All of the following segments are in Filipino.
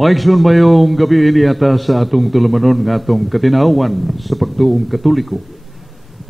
Maigsoon mayong gabi ini ata sa atong tulumanon nga atong katinawan sa pagtuong katoliko.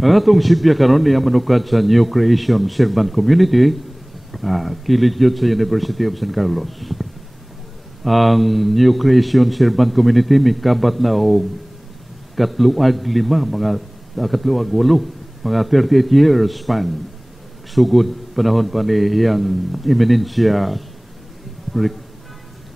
Ang atong sibya karon niya manukad sa New Creation Servant Community, ah, kilid sa University of San Carlos. Ang New Creation Servant Community may kabat na og katluag lima, mga ah, katluag walo, mga 38 years span. Sugod panahon pa ni iyang eminensya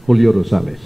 Julio Rosales.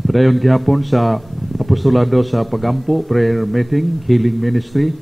Padayon gihapon sa apostolado sa pagampo, prayer meeting, healing ministry,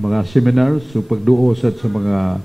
mga seminars, so pagduo sad sa mga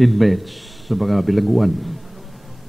inmates, sa mga bilangguan.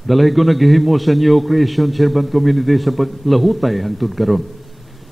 Dalay ko naghihimo sa New Creation Servant Community sa paglahutay hangtod karon.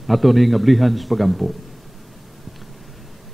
Ato ni ngablihan sa pagampo.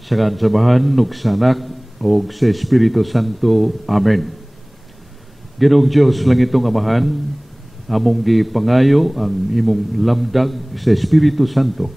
Sa kansabahan, ug sa anak, ug sa Espiritu Santo. Amen. Ginoong Diyos lang itong amahan, among gipangayo ang imong lamdag sa Espiritu Santo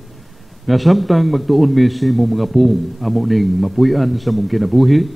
nga samtang magtuon mi sa imong mga pung amo ning mapuy-an sa mong kinabuhi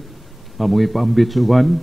among ipaambit sa uban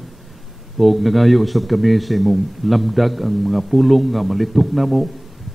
ug nangayo usab kami sa imong lamdag ang mga pulong nga malitok namo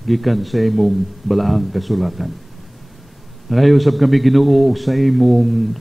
gikan sa imong balaang kasulatan. Nangayo usab kami Ginoo sa imong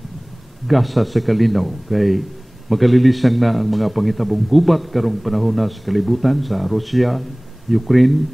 gasa sa kalinaw kay magalilisang na ang mga pangitabong gubat karong panahon na sa kalibutan sa Russia, Ukraine,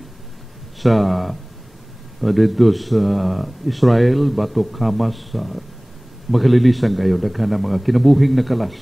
sa uh, dito sa Israel, batok Hamas, sa magalilisan kayo, daghan na mga kinabuhing nakalas.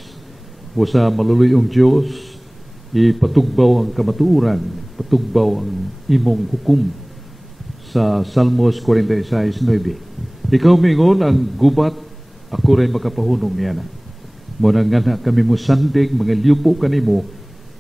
Busa maluluyong Diyos, ipatugbaw ang kamatuuran, patugbaw ang imong hukum sa Salmos 46.9. Ikaw mingon ang gubat, ako rin makapahunong niya na. Muna nga na kami mo sandig, mga liupo kanimo,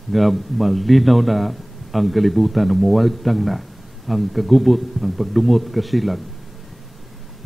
nga malinaw na ang kalibutan umuwagtang na ang kagubot, ang pagdumot kasilag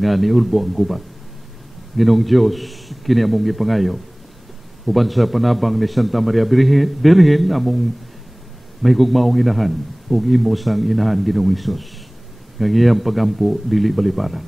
nga niulbo ang gubat. Ginong Diyos, kini among ipangayo. Uban sa panabang ni Santa Maria Birhen, Birhen among mahigugmaong inahan ug imo sang inahan Ginong Hesus. Nga iyang pagampo dili baliparan.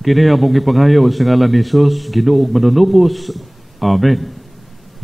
Kini among ipangayo sa ngalan ni Jesus, Ginoo ug manunubos. Amen.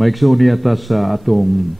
Maigsoon niya ta sa atong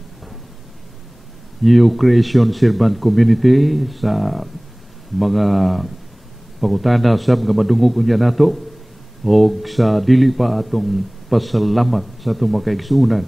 New Creation Servant Community sa mga pangutana sab nga madungog unya nato o sa dili pa atong pasalamat sa atong mga kaigsuunan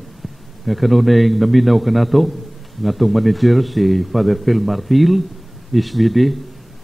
nga kanunay naminaw kanato nga atong manager si Father Phil Marfil SVD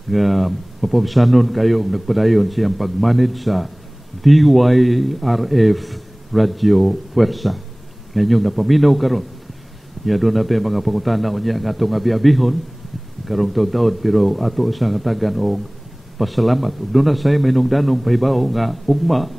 nga mapabsanon kayo og nagpadayon siyang pag-manage sa DYRF Radio Fuerza. Ngayon napaminaw karon Ya doon natin mga pangutana unya nga atong abi-abihon karong taud-taud pero ato sa ngatagan og pasalamat. Ug doon na say may danong pahibaw nga ugma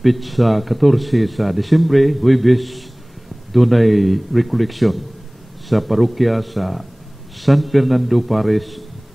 pitsa 14 sa Disyembre, Huwebes, dunay recollection sa parokya sa San Fernando Pares,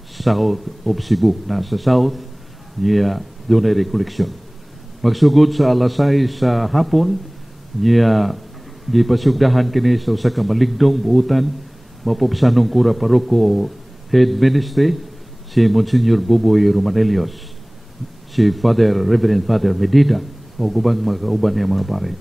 South of Cebu. Nasa South, niya dunay recollection. Magsugod sa alasay sa hapon, niya gipasugdahan kini sa usa ka maligdong buutan mapopsanong kura paroko head ministry si Monsignor Buboy Romanelios si Father Reverend Father Medida o gubang mga kauban niya mga pare.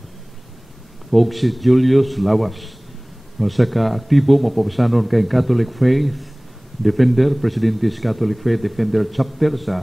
O si Julius Lawas sa ka aktibo mapopsanon kay Catholic Faith Defender Presidente's Catholic Faith Defender Chapter sa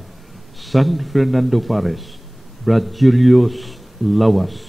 San Fernando Pares. Brad Julius Lawas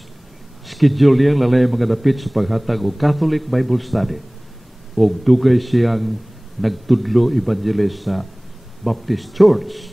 schedule niyang lalay mga dapit sa paghatag og Catholic Bible Study o dugay siyang nagtudlo evangelist sa Baptist Church.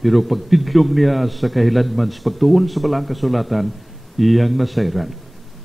Pero pagtidlom niya sa kahiladman sa pagtuon sa balang kasulatan, iyang nasayran.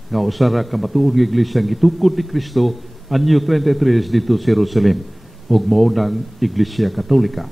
Nga usara ka matuon ng iglesia gitukod ni Kristo anyo 23 dito sa Jerusalem ug mao ng Iglesia Katolika.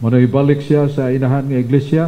Muna ibalik siya sa inahan nga iglesia,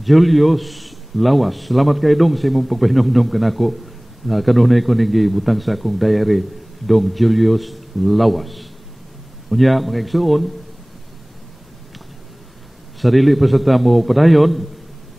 Julius lawas. Salamat kay Dong sa imong pagpahinomdom kanako. Uh, kanunay ko ning gibutang sa akong diary Dong Julius Lawas. Unya mga igsuon sarili pa sa tamo padayon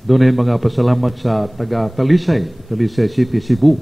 doon ay mga pasalamat sa taga Talisay, Talisay City, Cebu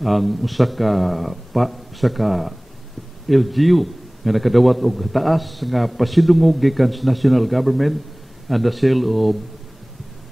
ang usa ka pa, usa ka LGU nga nakadawat og taas nga pasidungog gikan sa national government and the sale of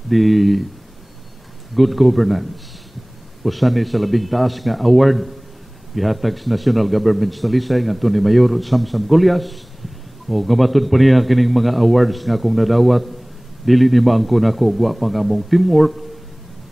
the good governance. Usa ni sa labing taas nga award gihatag sa National Government sa Talisay ngadto ni Mayor Samsam Gulyas. O gamatod pa niya kining mga awards nga akong nadawat dili ni maangko nako wa pang among teamwork.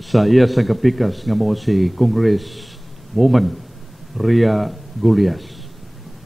Sa iya sa kapikas nga mo si Congress woman Ria Gulyas.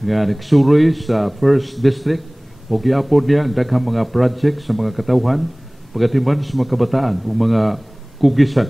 Nga nagsuroy sa first district o giapod niya ang daghang mga project sa mga katawhan pagatiman sa mga kabataan o mga kugisan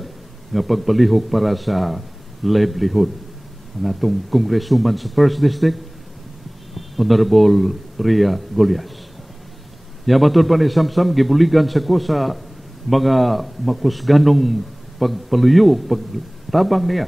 nga pagpalihok para sa livelihood ang atong congresswoman sa first district Honorable Ria Golias. Yamatod pa ni Samsam, gibuligan sa ko sa mga makusganong pagpaluyo, pagtabang niya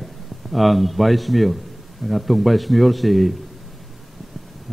ang Vice Mayor. Ang atong Vice Mayor si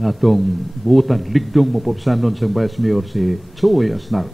atong buutan, ligdong mapopsanon sa Vice Mayor si Chuy Asnar.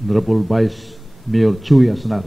Honorable Vice Mayor Chuy Asnar.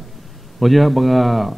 O niya mga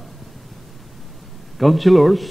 councilors,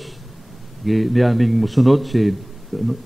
niyaning musunod si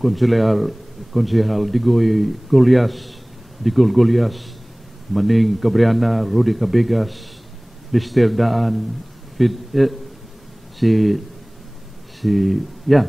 Consular Konsehal Digoy Golias, Digol Golias, Maning Cabriana, Rudy Cabegas, Lister Daan, Fit, eh, si si yan.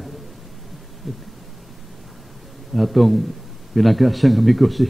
Atong pinagasang amigo si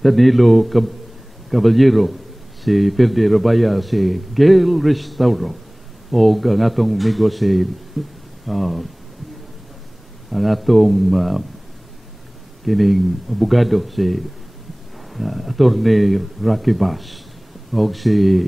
Danilo Cab- Caballero, si Ferde Rabaya, si Gail Restauro, o ang atong amigo si ah, ang atong ah, kining abogado si uh, attorney Rocky Bass o si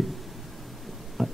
ah,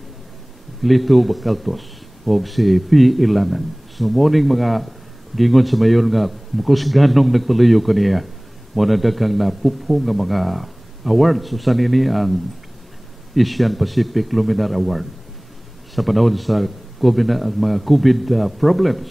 Lito Bacaltos o si P. Ilanan. So morning mga gingon sa mayor nga mukusganong nagpaluyo ko niya mo na daghang napupho nga mga awards. So sa nini ang Asian Pacific Luminar Award sa panahon sa COVID ang mga COVID uh, problems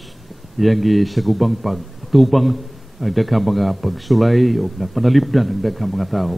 yang gisagubang pagtubang ang daghang mga pagsulay o napanalipdan ang daghang mga tao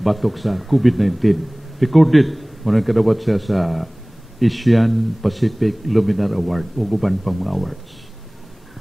batok sa COVID-19. Recorded mo nang kadawat siya sa Asian Pacific Luminar Award o guban pang mga awards.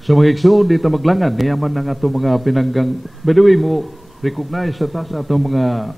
So mga igsoon, dito maglangan, niyaman ng ato mga pinanggang, by the way mo, recognize sa taas ato mga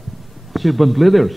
servant leaders.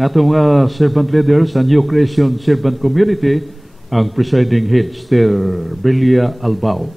Ato mga servant leaders sa New Creation Servant Community, ang presiding head, Sir Belia Albao.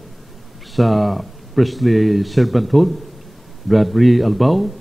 Sa Presley Servanthood, Brad Ree Albao,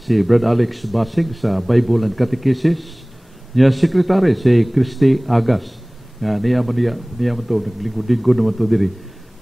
si Brad Alex Basig sa Bible and Catechesis, niya sekretary si Christy Agas, nga niya man niya, niya man to, naglingkod-lingkod naman to diri.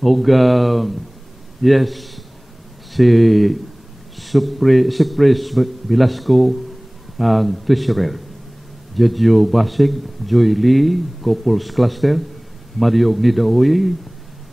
Og, uh, yes, si Supre, Supres Velasco ang treasurer. Jojo Basig, Joy Lee, Couples Cluster, Mario Ognidaoy,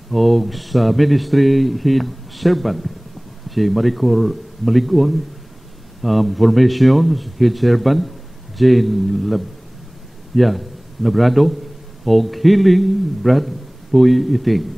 o sa ministry head servant, si Maricor Maligon, um, formation, head servant, Jane Lab, yeah, Labrado, o healing Brad Puy Iting.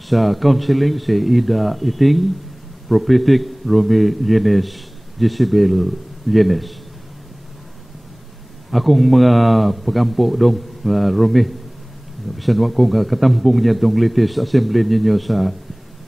Sa counseling, si Ida Iting, prophetic Romy Llenes, Jezebel Llenes. Akong mga pagampo dong, uh, Romy, bisan wa ko nga katambong niya tong latest assembly ninyo sa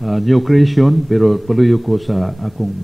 uh, New Creation, pero paluyo ko sa akong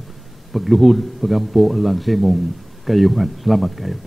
pagluhod, pagampo alang sa imong kayuhan. Salamat kayo.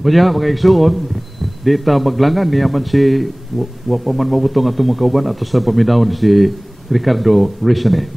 Kunya, mga igsuon, di ta maglangan niya man si wa, pa man mabutong atong mga ato sa paminawon si Ricardo Resone.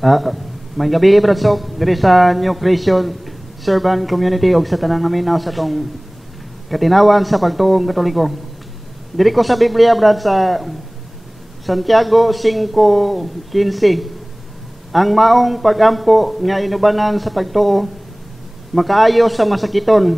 Ah, may gabi brad sok diri sa New Creation Servant Community og sa tanang naminaw sa tong katinawan sa pagtuong katoliko. Diri ko sa Biblia brad sa Santiago 5:15 ang maong pagampo nga inubanan sa pagtuo makaayo sa masakiton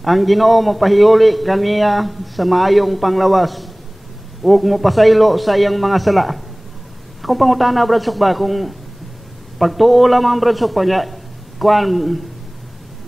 ang Ginoo mapahiuli kaniya sa maayong panglawas ug mopasaylo sa iyang mga sala. Kung pangutana brad ba kung pagtuo lamang brad sok pa niya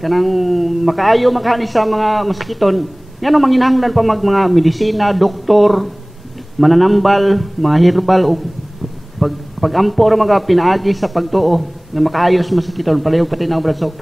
kanang makaayo makani sa mga masakiton ngano manginahanglan pa mag mga medisina, doktor, mananambal, mga herbal ug pag pagampo ra mga pinaagi sa pagtuo nga makaayos masakiton palayog pati na brad sok.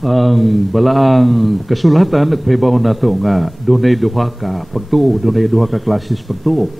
Ang balaang kasulatan nagpahibaw nato nga dunay duha ka pagtuo, dunay duha ka klases pagtuo.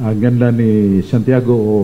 Ang ganda ni Santiago o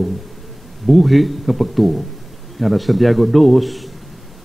buhi ka pagtuo. Nga Santiago 2,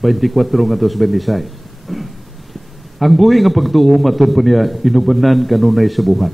24 nga 26. Ang buhi nga pagtuo matod pa niya inubanan kanunay sa buhat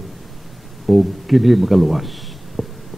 o kini makaluwas.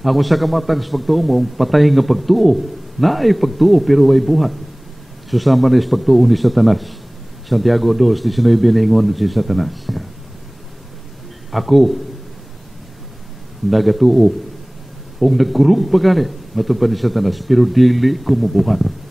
Ang usa ka matang sa pagtuo mo patay nga pagtuo na ay pagtuo pero way buhat. Susama na sa pagtuo ni Satanas. Santiago 2:19 niingon si Satanas. Ako nagatuo og nagkurog pa gani matod pa ni Satanas pero dili ko mubuhat.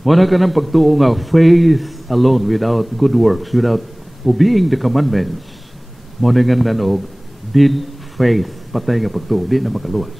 Muna ka ng pagtuo nga faith alone without good works, without obeying the commandments. Muna nga nanog, did faith, patay nga pagtuo, di na makaluwas.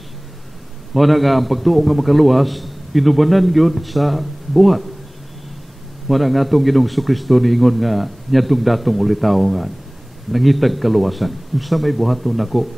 Muna nga ang pagtuo nga makaluwas, inubanan yun sa buhat. Muna nga itong ginong Kristo niingon nga nyatong datong ulitaw nga nangitag kaluwasan. Kung sa may buhaton ako,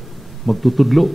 magtutudlo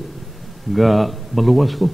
nga maluwas ko.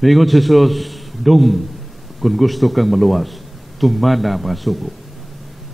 Niingon si Jesus, dong kung gusto kang maluwas, tumana mga sugo.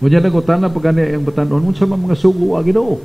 Ngunyan nagutana pa gani ang batanon, unsa man mga sugo a Ginoo.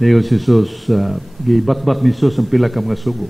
Niyo si Jesus uh, gibatbat ni Jesus ang pila ka mga sugo.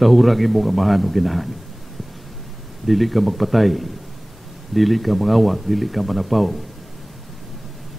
Tahurang imong amahan o ginahan. Dili ka magpatay. Dili ka mangawat, dili ka manapaw.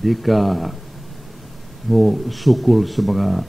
Di ka mo sukol sa mga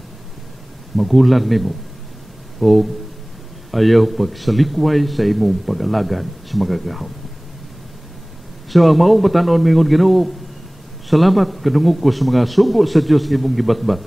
magulang nimo o ayaw pagsalikway sa imong pag-alagad sa magagahom. So ang maong batanon mingon Ginoo, salamat kadungog ko sa mga sugo sa Dios imong gibatbat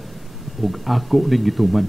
ug ako ning gituman.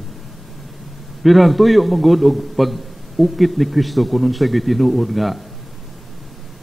Pero ang tuyo magod og pag ukit ni Kristo kunon sa gitinuod nga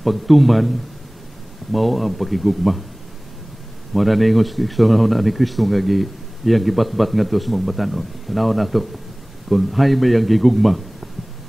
pagtuman mao ang pakigugma. Mo na ningon na ni Kristo nga gi iyang gibatbat ngadto sa mga batanon. Tanaw nato kung hay may ang gigugma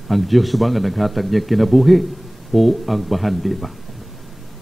ang Diyos ba nga naghatag niya kinabuhi o ang bahandi ba?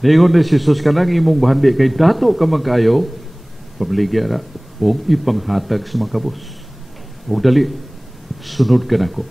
Ningon ni Jesus kanang imong bahandi kay dato ka magkayo pamligya ra o ipanghatag sa mga kabos. O dali sunod ka nako.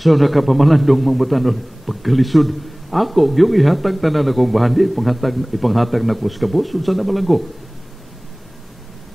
So nakapamalandong mga batanon pagkalisod ako gyung ihatag tanan akong bahandi ipanghatag ipanghatag nako sa kabos unsa na malangko.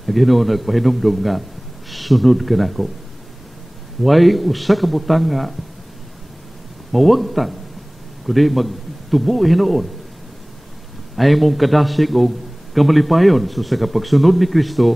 Ginoo nagpahinumdom nga sunod ka nako way usa ka butang nga mawagtang kundi magtubo hinuon ay mong kadasig og kamalipayon so sa kapagsunod ni Kristo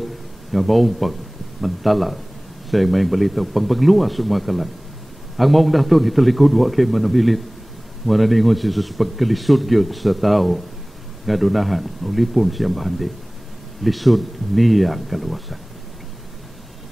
nga maong pagmantala sa mayang balita pagpagluwas sa mga kalan. Ang maong daton italikod wa kay manamilit. Mo na ningon si Jesus pagkalisod gyud sa tao nga dunahan ulipon siyang bahandi lisod niya ang kaluwasan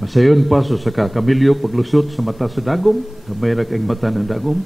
Masayon pa so sa kakamilyo paglusot sa mata sa dagom, gamay ra kay mata ng dagom.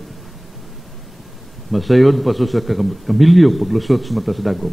Masayon pa so sa kakamilyo paglusot sa mata sa dagom.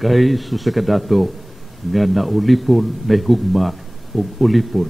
Kay so sa kadato nga naulipon na higugma ug ulipon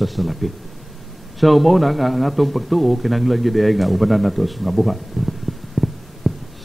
sa salapit. So mao na nga ang atong pagtuo kinahanglan gyud ay nga ubanan nato sa mga buhat.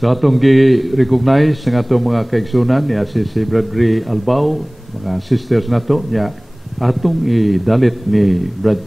Sa atong gi-recognize sa atong mga kaigsunan niya si, Bradley Albao, mga sisters nato niya atong idalit ni Brad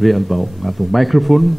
Ray Albaw atong microphone.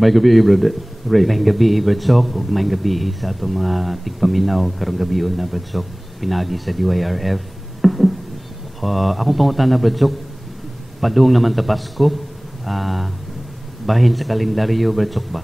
May gabi Brad Ray. May gabi Brad Sok. Ug may gabi sa atong mga tigpaminaw. Karong gabi na Brad Sok. Pinagi sa DYRF uh, akong pangutan na Brad Sok padung naman ta Pasko. Uh, bahin sa kalendaryo Brad Sok ba?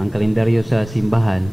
Ang kalendaryo sa simbahan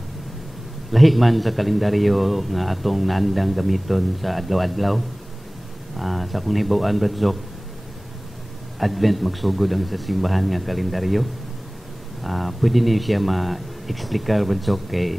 lahi man sa kalendaryo nga atong naandang gamiton sa adlaw-adlaw uh, sa akong nahibawan Brad Sok Advent magsugod ang sa simbahan nga kalendaryo. Uh, pwede niyo siya ma-explicar Brad kay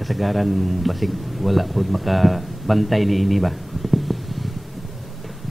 kasagaran basig wala pud makabantay ni ini ba.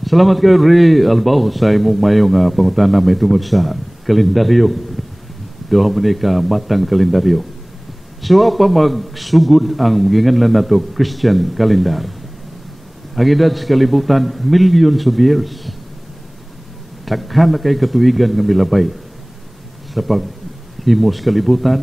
Salamat kay Ray Albao sa imong mayong uh, pangutana may tungod sa kalendaryo. Duha man ni ka matang kalendaryo. So pa magsugod ang ginganlan nato Christian calendar. Ang edad sa kalibutan, millions of years Daghan na kay katuigan nga milabay sa paghimos kalibutan,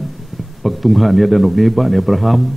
pagtungha niya danog ni Iba, ni Abraham,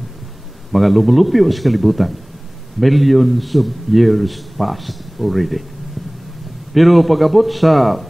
mga lumulupyo sa kalibutan. Millions of years passed already. Pero pag-abot sa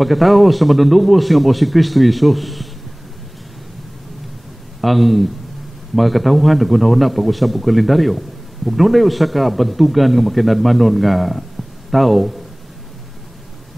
pagkatao sa manunubos nga si Kristo Jesus, ang mga katawhan nagunahuna pag-usab og kalendaryo. Ug nunay usa ka bantugan nga makinadmanon nga tao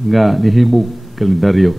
nga nihimog kalendaryo.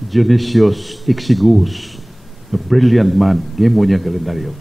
Dionysius Exiguus, a brilliant man, gimo niya kalendaryo.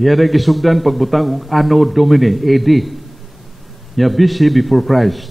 Iya na gisugdan pagbutang og Anno Domini, AD. Nya BC before Christ.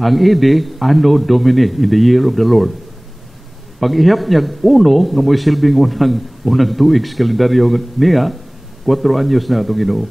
Ang AD, Anno Domini, in the year of the Lord. Pag ihap niya uno, nga mo silbing unang, unang tuig sa kalendaryo niya, 4 anyos na itong ginoo.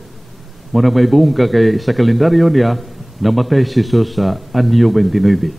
Muna may buong ka kay sa kalendaryo niya, namatay si Jesus sa Anyo 29.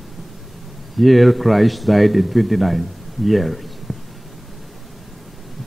Year Christ died in 29 years.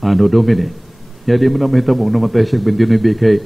Ano Domini. Ya di mo na mahitabo namatay siya 29 kay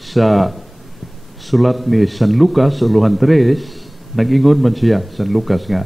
sa sulat ni San Lucas, uluhan 3, nag-ingon man siya, San Lucas nga,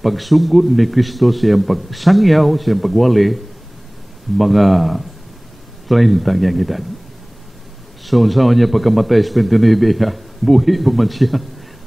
pagsugod ni Kristo siyang pagsangyaw, siyang pagwali, mga 30 niyang edad. So, unsa niya pagkamatay sa 29 nga, buhi pa man siya.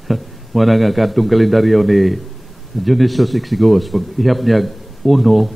Wala nga katong kalendaryo ni Dionysius Exiguus, pag ihap niya uno,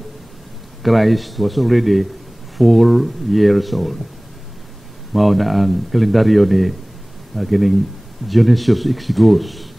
Christ was already four years old. Mao na ang kalendaryo ni uh, kining Dionysius Exiguus.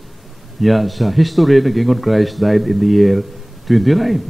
Ya sa history nagingon Christ died in the year 29.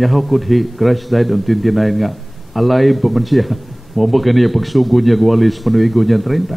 Ya how could he Christ died on 29 nga alive pa man siya. Mo ba kaniya pagsugo niya gwalis panuigo niya 30.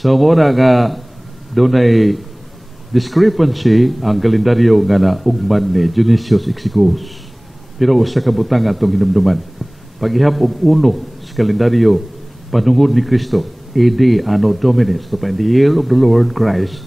So mo nga dunay discrepancy ang kalendaryo nga na ugman ni Dionysius Exiguus. Pero usa ka butang atong hinumduman. Paghihap og uno sa kalendaryo panungod ni Kristo, AD Anno Domini, to in the year of the Lord Christ,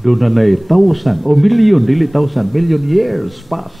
doon na na'y thousand, o million, dili thousand, million years past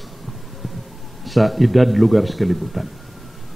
sa edad lugar sa kalibutan.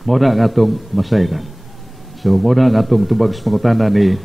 Muna ang atong masayran. So, muna ang atong tubag sa pangutana ni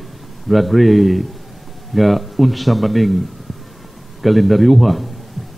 Brad Ray nga unsa maning kalendaryuha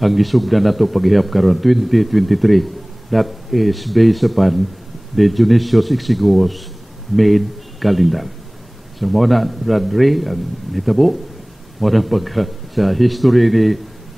ang gisugdan nato paghihap karon 2023 that is based upon the Dionysius Exiguus made calendar. So mo na Brad Ray ang nitabo mo na pag sa history ni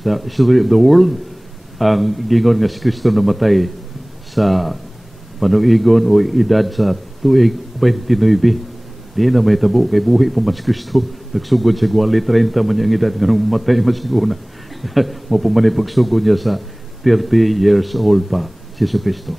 sa history of the world ang gingon nga si Kristo namatay sa panuigon o edad sa tuig 29 di na may tabo kay buhi pa man si Kristo nagsugod siya gwali 30 man yung edad nga matay mo pa man pagsugod niya sa 30 years old pa si Kristo.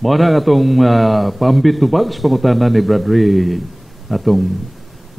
Mao na atong uh, paambit tubag sa pangutana ni Brad Ray atong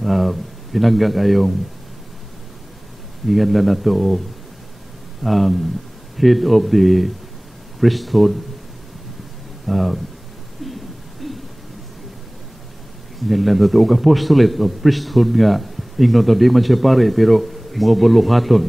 uh, pinangga kayong ingan na nato ang um, head of the priesthood uh, ingan na nato og apostolate of priesthood nga ingnon to di man siya pare pero mga buluhaton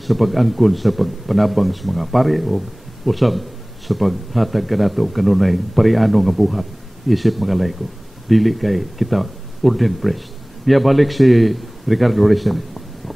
sa pag-angkon sa pagpanabang sa mga pare o usab sa paghatag kanato og kanunay pariano nga buhat isip mga laiko. Dili kay kita ordained priest. Niya balik si Ricardo Resen.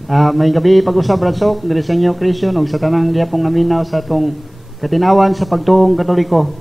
Ah, may gabi pag-usab Bradsok, diri sa inyo Krisyon ug sa tanang gihapong naminaw sa atong katinawan sa pagtuong Katoliko.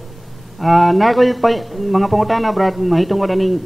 Ah, na ko'y mga pangutana Brad, mahitong ko ning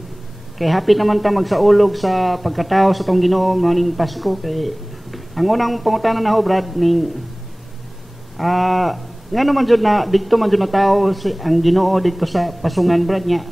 kay hapit naman ta magsaulog sa pagkatao sa tong Ginoo maning Pasko kay ang unang pangutana na ho Brad ning ah nga naman jud na dikto man jud na tao si ang Ginoo dikto sa pasungan Brad nya.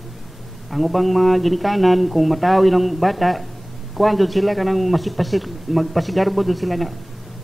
Ang ubang mga ginikanan kung matawi ng bata kuan jud sila kanang masipasik magpasigarbo jud sila na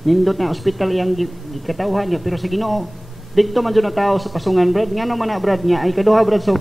nindot na ospital yang gikatawhan niya pero sa Ginoo dikto man jud na tao sa pasungan brad. Ngano man na brad niya ay kaduha brad. So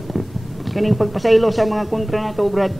kaning pagpasaylo sa mga kontra nato brad.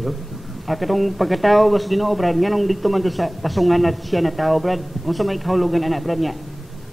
Yep. katong pagkatao was Ginoo brad. Nganong dikto man sa pasungan na siya na tao brad. Unsa may kahulugan ana brad niya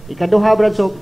ikaduha brad so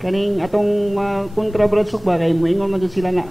kaning atong uh, kontra brad sok ba kay moingon man sila na.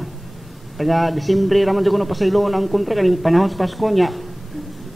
Taga Disyembre raman jud kuno pasaylo ang kontra. Kaning panahon sa Pasko niya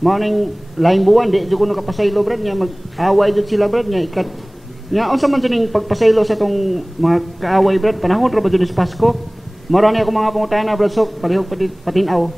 mao ning laing buwan di jud kuno kapasaylo brad niya mag-away jud sila brad niya ikat nya unsa man jud ning pagpasaylo sa tong mga kaaway brad panahon ra ba jud sa Pasko mao ni ako mga pangutana brad sok palihog pati patinaw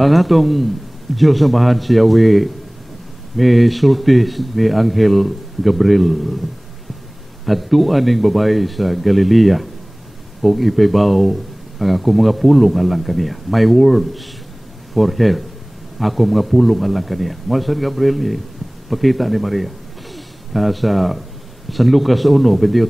ang atong Diyos amahan si Yahweh may sulti ni Angel Gabriel at tuan ning babae sa Galilea o ipaybaw ang ako mga pulong alang kaniya. My words for her. Ako mga pulong alang kaniya. Mo San Gabriel ni pakita ni Maria uh, sa San Lucas 1,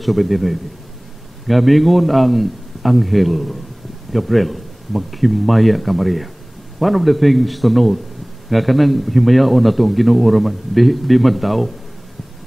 28-29. Nga mingon ang anghel Gabriel maghimaya ka Maria. One of the things to note nga kanang himayaon na ang Ginoo man di, di man tao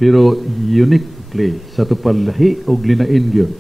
pero uniquely sa tupalahi og linain gyud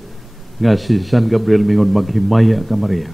nga si San Gabriel mingon maghimaya ka Maria.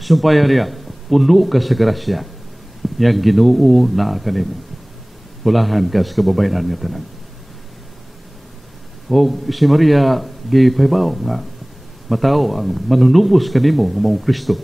Sumpayan niya, puno ka sa grasya, yang ginoo na kanimo. Ulahan ka sa kababayan nga tanan. O si Maria, gipaybaw nga, matao ang manunubos kanimo ng mga Kristo.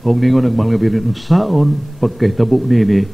O ningon ang mahal nga birin, saon pagkahitabo nini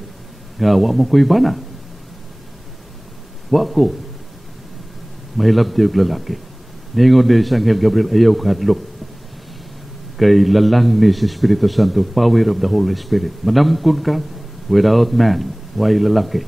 nga wa mo ko'y bana. Wa ko. Mahilab tiyog lalaki. Ningon ni sa Anghel Gabriel, ayaw kahadlok kay lalang ni si Espiritu Santo, power of the Holy Spirit. Manamkon ka without man, why lalaki.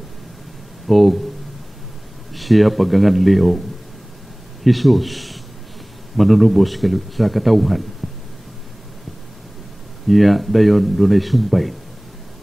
O siya paganganli o Jesus manunubos sa katauhan. Iya dayon dunay sumpay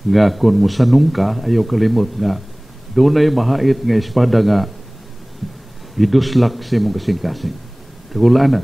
nga kon musanong ka ayaw kalimot nga dunay mahait nga espada nga iduslak sa imong kasing-kasing. Kagulaanan.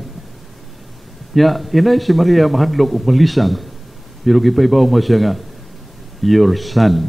Ya, inay si Maria mahadlok og malisang pero gipaybaw mo siya nga your son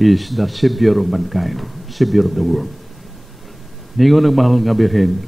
is the savior of mankind, savior of the world. Ningon ang mahal nga birhen,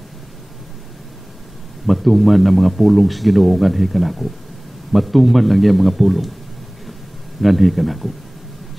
matuman ang mga pulong sa Ginoo nganhi kanako. Matuman ang iyang mga pulong nganhi kanako.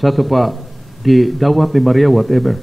Sa to pa di dawat ni Maria whatever.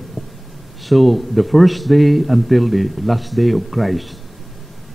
So the first day until the last day of Christ,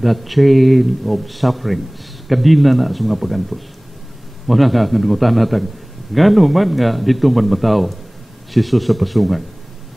that chain of sufferings, kadina na sa mga pagantos. Muna nga nangutan natag, ngano man nga dito man matao si Jesus sa pasungan.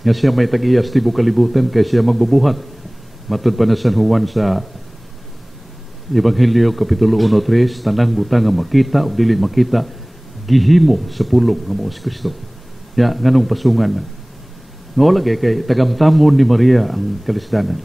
Nga siya may tag-iyas tibo kalibutan kay siya magbubuhat. Matod pa na San Juan sa Ebanghelyo Kapitulo 1.3, tanang butang nga makita o dili makita, gihimo sa pulong nga mo Kristo. Ya, nganong pasungan na. Nga kay, kay tagamtamon ni Maria ang kalisdanan.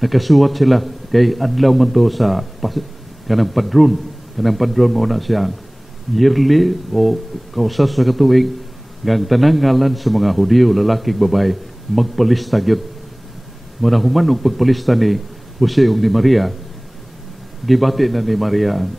Nakasuwat sila kay adlaw man to sa pas, kanang padron. Kanang padron mo na siya yearly o kausas sa katuig ngang tanang ngalan sa mga Hudiyo, lalaki babae, magpalista gyud. Muna human og pagpalista ni Jose ug ni Maria, gibati na ni Maria ang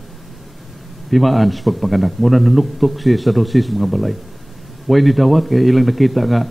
timaan sa pagpanganak. Muna nanuktok si sa dosis mga balay. Way ni dawat kay ilang nakita nga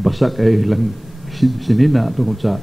basa kay ilang sinina tungkol sa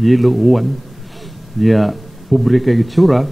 yelo uwan niya pobre kay itsura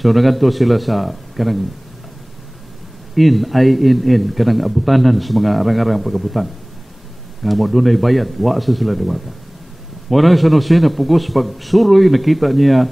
so nagadto sila sa kanang in ay in in. Kanang abutanan sa mga arang-arang pagabutan nga mo dunay bayad wa sa sila dawata mo nang sa Jose na pugos pag suroy nakita niya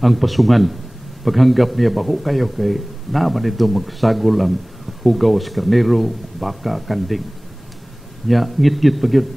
ang pasungan paghanggap niya bako kayo kay naman ito magsagol ang hugaw sa karnero, baka, kanding. Nya ngit-ngit pag yun.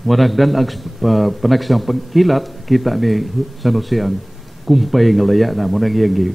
Murag dan ang uh, panagsang pagkilat, kita ni San Jose ang kumpay nga laya na mo nang iyang gi,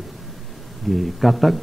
gi katag,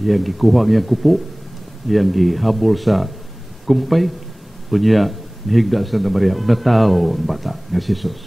iyang gikuha ang iyang kupo, iyang gihabol sa kumpay, unya nihigda sa Santa Maria, una tao ang bata nga si Jesus.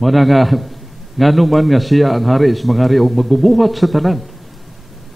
Muna nga, nga man nga siya ang hari is mga hari o magbubuhat sa tanan.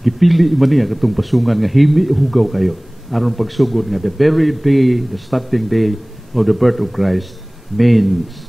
Gipili man niya katong pasungan nga himi hugaw kayo. Aron pagsugod nga the very day the starting day of the birth of Christ means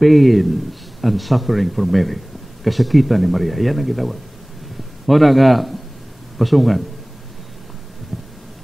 pains and suffering for Mary. Kasakitan ni Maria. Yan ang gidawat mo nga pasungan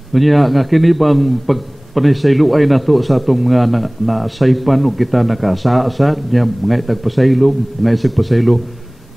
Unya nga kini bang pag panisayloay nato sa atong mga na, na saypan o kita nakasaasa niya mga itagpasaylo mga isag pasaylo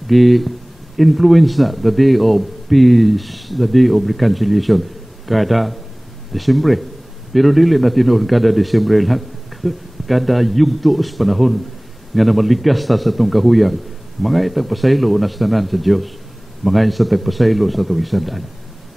gi influence na the day of peace, the day of reconciliation kada Desembre. Pero dili na tinuon kada Desembre lang. kada yugto sa panahon nga na maligas ta sa itong kahuyang mga itagpasaylo unas tanan sa Dios mga isa tagpasaylo sa itong isadaan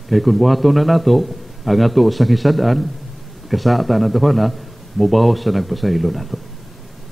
kay kung buhato na nato ang ato sang isadaan kasaata na ito na mubaho sa nagpasaylo nato.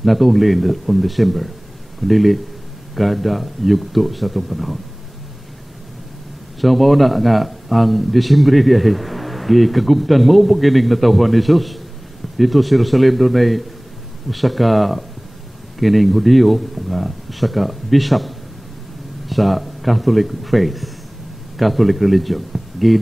Not only in the, on December kundi kada yugto sa itong panahon. So mao na nga ang December di ay gikagubtan mo po kining natawhan ni Jesus. Dito sa Jerusalem doon ay usa ka kining Hudiyo nga usa ka bishop sa Catholic faith Catholic religion. Gi,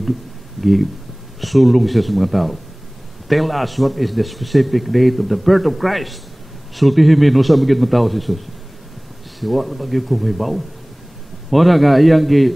gi sulong siya sa mga tao. Tell us what is the specific date of the birth of Christ. Sultihin mi no sa mga tao si Jesus siwa na bagyo ko may baw? Mora nga iyang gi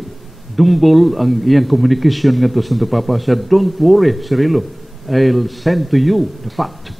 dumbol ang iyang communication nga to Santo Papa. Siya don't worry Cirilo. I'll send to you the fact.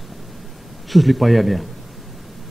Suslipayan niya.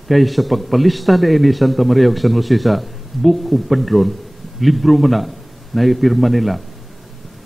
Kay sa pagpalista na ni Santa Maria ug San Jose sa Book of Padron libro mo na na ipirma nila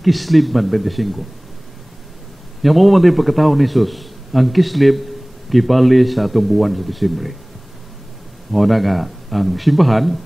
Kislib man 25. Nga mo man din pagkatao ni Jesus, ang Kislib kibali sa atong buwan sa Disyembre. Mao na nga ang simbahan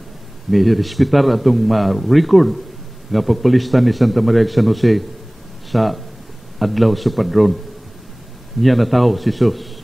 may respetar atong ma-record nga pagpalista ni Santa Maria San Jose sa adlaw sa padron. Niya na tao si Jesus.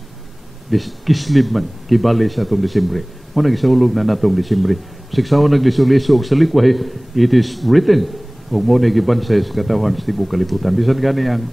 Kislib man, kibali sa atong Disyembre. Mo nagsaulog na natong Disyembre. Siksawa nagliso-liso og sa likway, it is written. Og mo nagibansay sa katawan sa tibok kalibutan. Bisan gani ang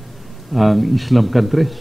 ang Islam countries.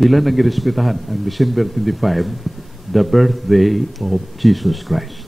Ilan ang girespetahan? Ang December 25, the birthday of Jesus Christ.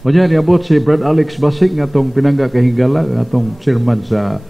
O niya, niabot si Brad Alex Basik nga itong pinangga kahingala, nga itong chairman sa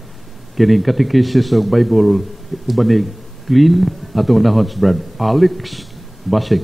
kining Catechesis of Bible Ubanig Clean, atong nahon si Brad Alex Basik.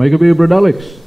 May gabi, Brad Alex.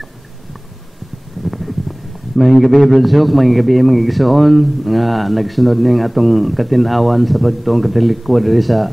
Maying gabi, Brad Sok. Maying gabi, mga igsoon nga nagsunod ning atong katinawan sa pagtuong katilikwa diri sa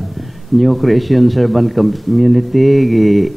New Creation Servant Community. Gi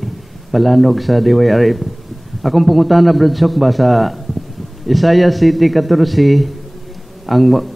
palanog sa DYRF. Akong pangutana, Brad Sok, ba sa Isaiah City 14 ang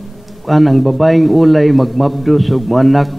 an ang babaeng ulay magmabdos ug moanak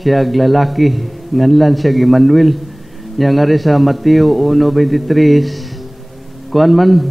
siya lalaki. Nganlan siya Emmanuel nya nga sa Mateo 1:23 kuan man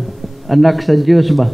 anak sa Dios ba?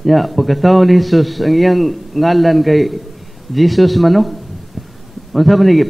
Nya pagkatao ni Jesus ang iyang ngalan kay Jesus man no? Unsa man ni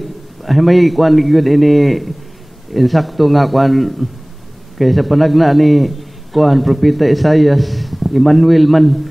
ay may kuan gyud ini insakto nga kuan kay sa panagna ni kuan propeta Isaias Emmanuel man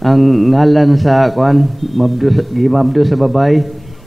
ang ngalan sa kuan mabdo gimabdo sa babay.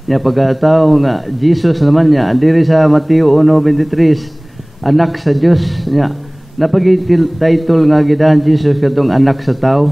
Nya pagkatao nga Jesus naman niya andiri sa Mateo 1:23 anak sa Dios nya napagi title nga gidahan Jesus kadtong anak sa tao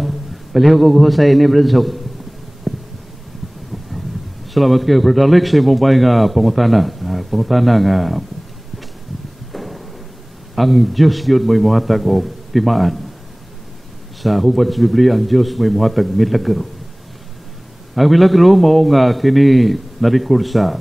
palihog og husay ni Bradsok Salamat kayo, Brad Alex, sa imong bay nga pangutana. Uh, pangutana nga ang Diyos gyud mo'y muhatag og timaan. Sa hubad sa Biblia, ang Diyos mo'y muhatag milagro. Ang milagro mao nga kini na-record sa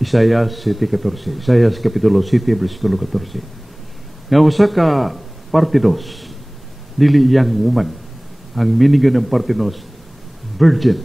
Isaiah 7:14. Isaiah kapitulo 7 bersikulo 14. Nga usa ka partidos dili young woman. Ang meaning ng partidos virgin.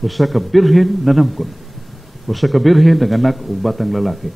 Usa ka birhen nanamkon. Usa ka birhen ng anak o batang lalaki.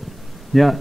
Nya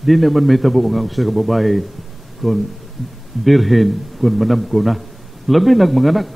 di naman may tabo nga usa ka babae kung birhen kung manamko na. Labi nag mga anak.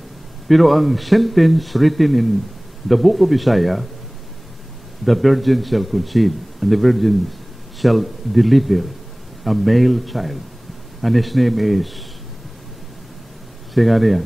Pero ang sentence written in the book of Isaiah, the virgin shall conceive, and the virgin shall deliver a male child. And his name is, nga niya,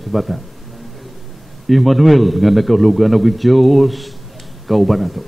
Emmanuel, nga nagkaulugan ng Diyos, kauban na to.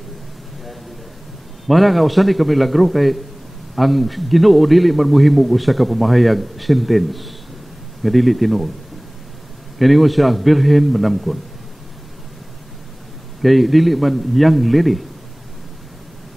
Mara nga, ni kami lagro kay ang ginoo dili man muhimog usa ka pamahayag sentence nga dili tinuod kani mo siya ang birhen manamkon kay dili man young lady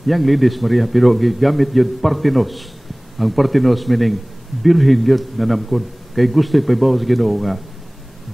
young ladies Maria pero gigamit yun partinos ang partinos meaning birhen yun nanamkon kay gusto ipabaw sa ginoo nga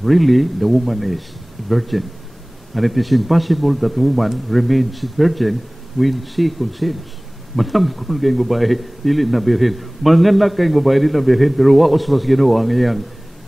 really the woman is virgin. And it is impossible that woman remains virgin when she conceives manamkon kay babae dili na birhen manganak kay babae dili na birhen pero waos mas Ginoo ang iyang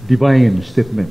divine statement.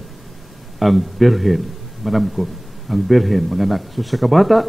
Ang birhen manamkon. Ang birhen manganak so sa kabata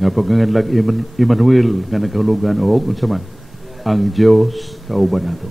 nga pagganganlag Emmanuel nga nagkahulugan og unsa man ang Dios kauban nato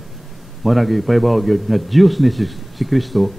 mo nag ipaybaw gyud nga Dios ni si, si Kristo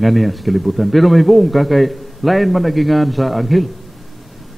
nga niya sa kalibutan pero may buong ka kay lain man nagingan sa anghel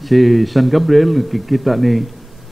si San Gabriel nakikita ni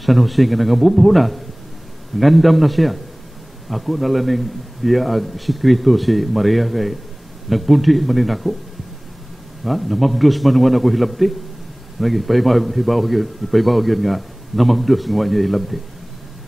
San Jose nga nangabubuho na, ngandam na siya. Ako na lang diya ag sikreto si Maria kay nagpunti manin ako. Ha? Namabdos man ako hilabti. Nagipaybaw gyud, ipaybaw gyud nga namabdos nga niya hilabti.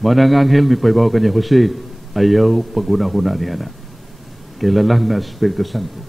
Manang anghel mi paybaw kanya Jose, ayaw paguna-huna ni ana. Kay lalang na Espiritu Santo.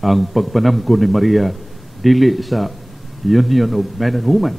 Ang pagpanamko ni Maria dili sa union of man and woman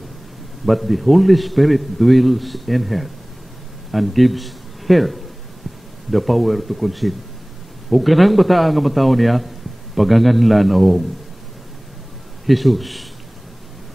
but the Holy Spirit dwells in her and gives her the power to conceive. Ug kanang bata nga mataw niya paganganlan og Jesus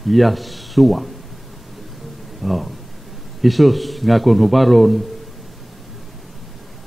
Yasua. Oh. Jesus nga kun hubaron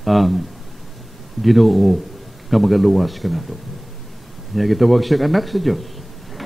ang Ginoo nga magaluwas kanato. Niya gitawag siya anak sa Dios.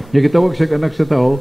Nga gitawag siya anak sa tao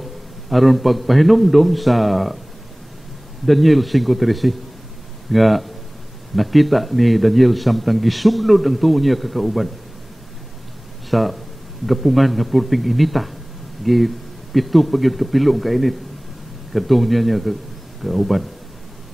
aron pagpahinumdom sa Daniel 5:13 nga nakita ni Daniel samtang gisumnod ang tuo niya kakauban sa gapungan nga purting inita gi pito pagyud kapilo ang kainit kadtong niya niya ka, kauban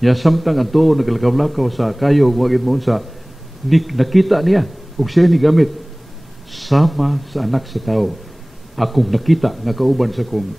niya samtang ang tuo naglakaw-lakaw sa kayo wagid mo sa nakita niya ug siya ni gamit. Sama sa anak sa tao. Akong nakita nga kauban sa kong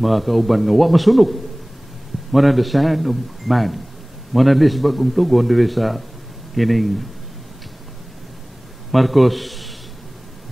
mga kauban nga wa masunog. Muna the son of man. Muna this bagong tugon diri sa kining Marcos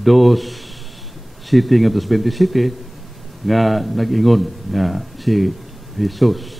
2 city nga 27 nga nag-ingon nga si Jesus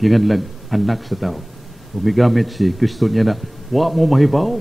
ginganlag anak sa tao. Umigamit si Kristo niya na wa mo mahibaw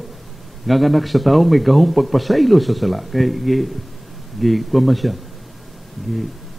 nga anak sa tao may gahong pagpasaylo sa sala kay gi gi kuman siya gi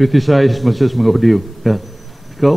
criticize man siya sa mga Hudyo. Yeah. Ikaw,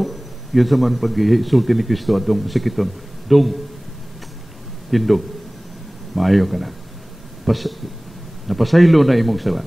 yun sa man pag-isulti ni Kristo atong sakiton. Dong, tindog, maayo ka na. Pas, napasaylo na imong sala.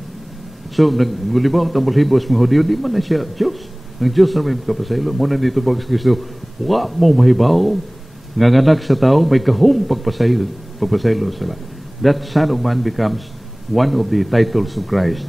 So, naggulibaw, tambol-hibos mga Hudyo, di man na siya Diyos. Ang Diyos na may kapasaylo. Muna dito pag sa Kristo, wa mo mahibaw, nga nganak sa tao, may kahong pagpasaylo, pagpasaylo sala. That Son of Man becomes one of the titles of Christ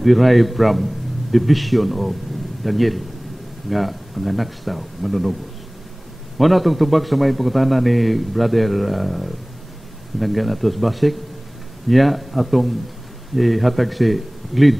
derived from the vision of Daniel nga ang anak sa tao manunugos. Mo na itong tubag sa may pangutana ni brother uh, nanggan atos Basik niya atong ihatag si Glid.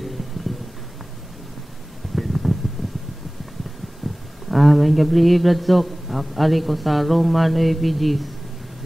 Ah, may gabi Bradsok. Ali ko sa Romano Epigis.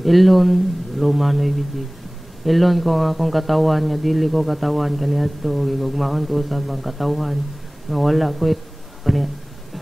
Ilon Romano Epigis. Ilon ko nga akong katawan nga dili ko katawan kaniadto gigugmaon ko sa bang katawan nga wala ko kani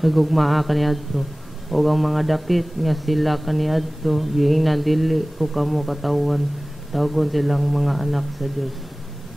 nagugmaa kaniadto ug ang mga dapit nga sila kaniadto giingnan dili ko kamo katawan tawgon silang mga anak sa Dios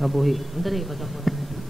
nga buhi. Unsa di pasabot?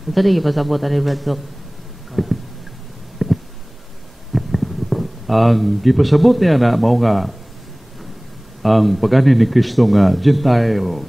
Unsa di pasabot ani Bradsok? Ang gipasabot niya na mao nga ang pagani ni Kristo nga Gentiles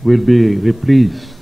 will be replaced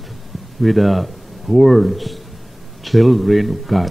with the words children of God.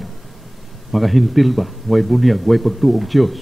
Mga hintil ba? Way bunyag, way pagtuog Diyos.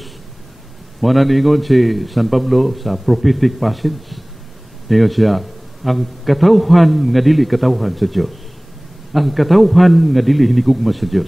Mo na niingon si San Pablo sa prophetic passage. Niingon siya, ang katawhan nga dili katawhan sa Diyos. Ang katawhan nga dili hinigugma sa Diyos.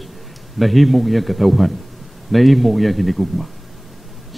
Nahimong iyang katawhan. Nahimong iyang hinigugma.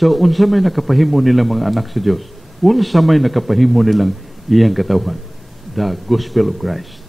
So, unsa may nakapahimo nilang mga anak sa Diyos? Unsa may nakapahimo nilang iyang katawhan? The Gospel of Christ.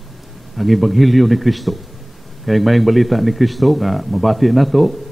Ang Ebanghelyo ni Kristo. Kaya mayang balita ni Kristo nga mabati nato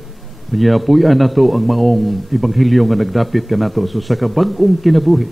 Unya puyan nato ang maong ebanghelyo nga nagdapit ka nato so sa kabag-ong kinabuhi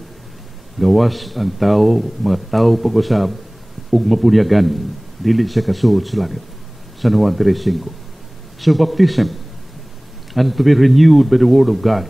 gawas ang tao mga tao pag-usab ug mapunyagan dili siya kasuod sa langit San Juan 3:5 So baptism and to be renewed by the word of God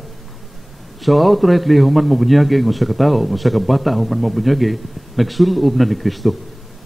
So outrightly human mabunyagi ang usa ka tawo, usa ka bata human mabunyagi, nagsulob na ni Kristo.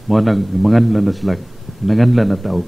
Mo nang manganlan na sila, nanganlan na tao.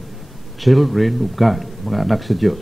Children of God, mga anak sa Dios.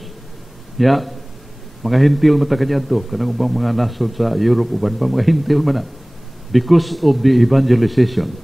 Ya, mga hintil mata kanya to, kanang ubang mga nasod sa Europe uban pa mga hintil man na. Because of the evangelization.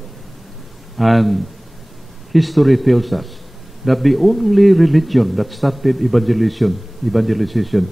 And history tells us that the only religion that started evangelization, evangelization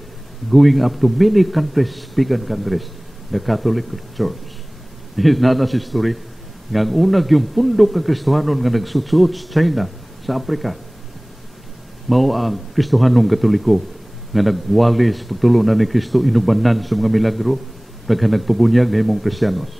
going up to many countries, pagan countries, the Catholic Church. Nana si story nga ang unag yung pundok ng Kristohanon nga nagsusuot sa China, sa Africa. Mao ang Kristohanong Katoliko nga nagwali sa pagtulo na ni Kristo inubanan sa mga milagro daghan nagpabunyag na imong Kristiyanos.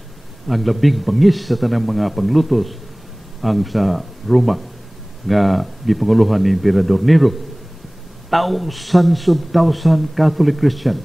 Ang labing pangis sa tanang mga panglutos ang sa Roma nga gipanguluhan ni Emperador Nero thousands of thousand Catholic Christians.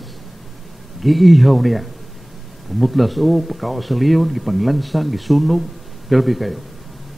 Giihaw niya. Pumutlas, oh, pagkawa sa leon, gipanglansan, gisunog, grabe kayo.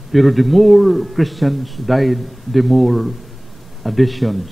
Pero the more Christians died, the more additions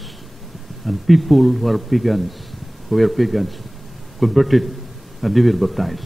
and people who are pagans, who were pagans, converted and they were baptized.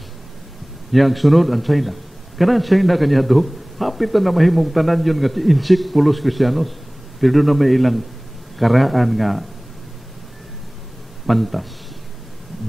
Niya ang sunod ang China. Kanang China kanya do, hapit na mahimong tanan yun nga insik pulos Kristiyanos. Pero na may ilang karaan nga pantas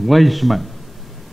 wise man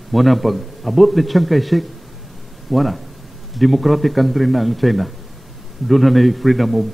mo na pag abot ni Chiang Kai-shek wala democratic country na ang China doon na na freedom of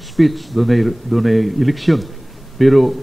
speech dunay dunay eleksyon. Pero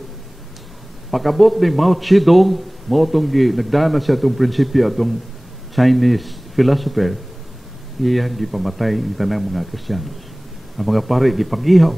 pakabot ni Mao Zedong mao tong gi nagdana siya tong prinsipyo atong Chinese philosopher iyang gipamatay ang tanang mga Kristiyanos. Ang mga pare gipagihaw.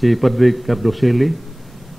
Si Padre Cardoseli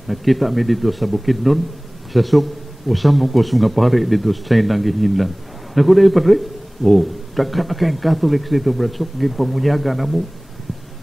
nakita mi dito sa Bukidnon sa suk usam mo ko mga pare dito sa China ang gihinlan. Nakuday Padre? Oh, daghan na kayong Catholics dito Bradsok gipamunyaga na mo.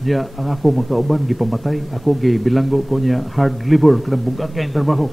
Niya ang ako magkauban gipamatay. Ako gi bilanggo ko niya hard labor kanang bugat kayong trabaho.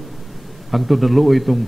Hangtod na luoy itong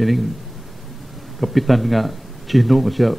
kining kapitan nga Chino siya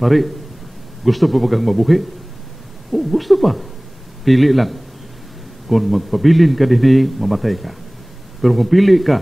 pare gusto pa bagang mabuhi? Oh, gusto pa. Pili lang. Kung magpabilin ka dinhi, mamatay ka. Pero kung pili ka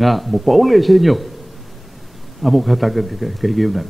nga mupauli sa inyo, amo katagad ka kay giyunan.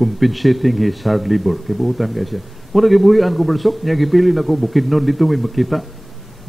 Compensating his hard labor. Kibuutan ka siya. Muna gibuhian ko bersok, niya gipili na ko bukid nun dito may makita.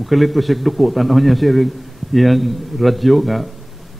Mukalito siya duko, tanaw niya siya rin iyang radyo nga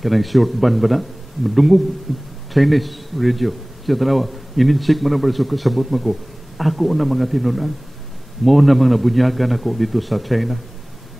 kanang short band ba na? Madungog Chinese radio. Siya tanawa, ininsik mo na bersok, sabot mo ko, ako na mga tinunan. Mo na mga nabunyagan ako dito sa China.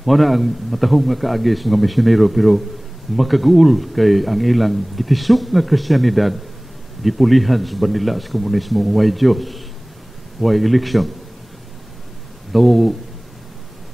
Mo na ang matahong nga kaagis mga misyonero pero makaguul kay ang ilang gitisok nga Kristyanidad gipulihan sa banila sa komunismo. Why Diyos? Why election? No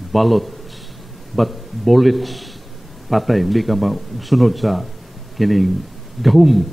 ballots but bullets patay. Hindi ka masunod sa kining gahum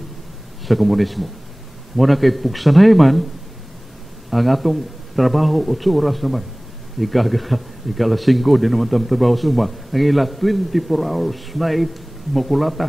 sa komunismo. Muna kay pugsanay man ang atong trabaho 8 oras naman. Ikaga ikala 5 di naman tam trabaho suma. Ang ila 24 hours na makulata.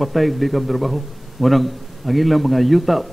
Patay di ka trabaho. Munang ang ilang mga yuta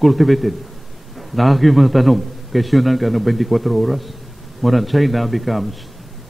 cultivated. Nakagi mga tanong kay syunan ka ng 24 oras munang China becomes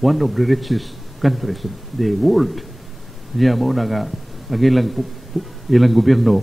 one of the richest countries of the world. Niya mo na nga ang ilang ilang gobyerno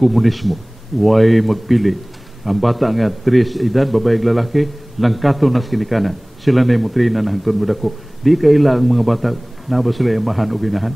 komunismo. Why magpili ang bata nga tres edad babae lalaki langkato nas kinikanan. Sila na mo trina na hangtod mo dako. Di kaila ang mga bata na ba sila amahan o ginahan.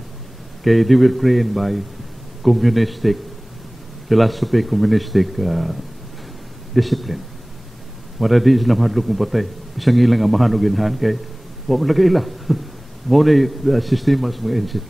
Kay they were trained by communistic philosophy communistic uh, discipline. Wala di sila mahadlok mo patay. Isang ilang amahan o ginahan kay wa mo nagaila mo na uh, sistema sa mga ensit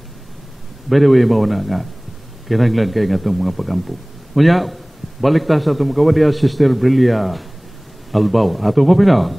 by the way mao na nga kinahanglan kay nga itong mga pagampo. Unya, balik ta sa itong kawadya, Sister Brilia Albaw. Ato mo pinaw.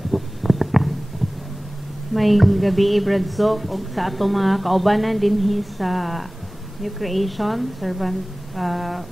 May gabi Bradsok og sa ato mga kaubanan dinhi sa New Creation Servant ah,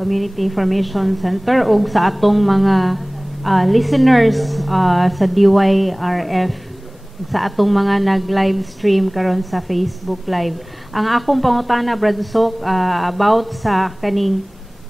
Community Information Center og sa atong mga ah, listeners ah, sa DYRF sa atong mga nag-live stream karon sa Facebook Live. Ang akong pangutana Bradsok ah, about sa kaning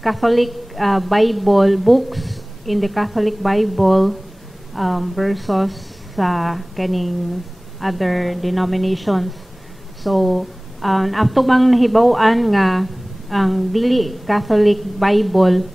Catholic ah, Bible books in the Catholic Bible um, versus sa kaning other denominations. So, um, ato bang nahibawan nga ang dili Catholic Bible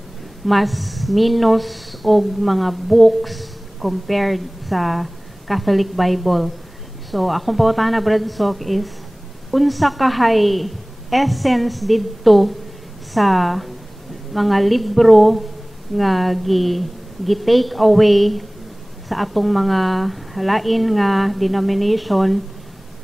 mas minus og mga books compared sa Catholic Bible. So, akong pautana Bradsok is unsa kahay essence didto sa mga libro nga gi gi take away sa atong mga lain nga denomination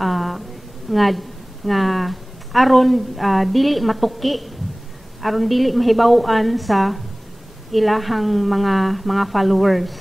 ah, nga nga aron ah, dili matuki aron dili mahibaw-an sa ilahang mga mga followers.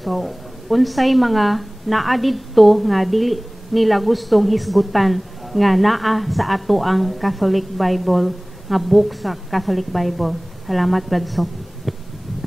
So unsay mga naa didto nga dili nila gustong hisgutan nga naa sa ato ang Catholic Bible nga book sa Catholic Bible salamat Bradso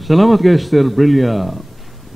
Salamat kay Sister Brilia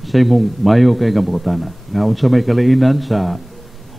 sa imong mayo kay kaputana. Nga unsa may kalainan sa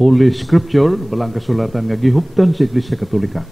Holy Scripture, balang kasulatan nga gihuptan sa Iglesia Katolika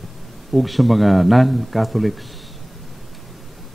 ug sa mga non-Catholics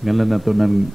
ngalan nato ng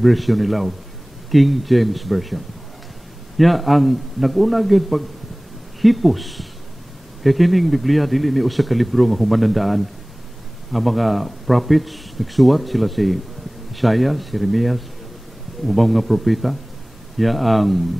version nila King James Version. Ya ang naguna gyud pag hipos kay kining Biblia dili ni usa ka libro nga humanandaan ang mga prophets nagsuwat sila si Isaiah, si Jeremias, ubang mga propeta. Ya ang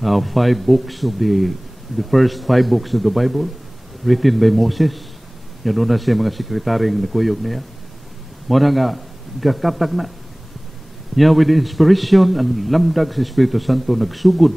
uh, five books of the the first five books of the Bible written by Moses. Yan na siya mga sekretaryong nakuyog niya. Mo nga gakatag na Nya with the inspiration and lamdag sa Espiritu Santo nagsugod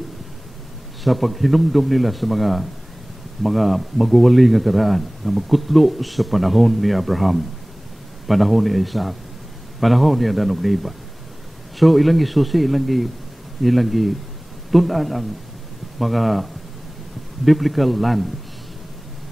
sa paghinumdom nila sa mga mga magwawali nga karaan na magkutlo sa panahon ni Abraham, panahon ni Isaac, panahon ni Adan ug Eva. So ilang gisusi, ilang gi ilang gi tunan ang mga biblical lands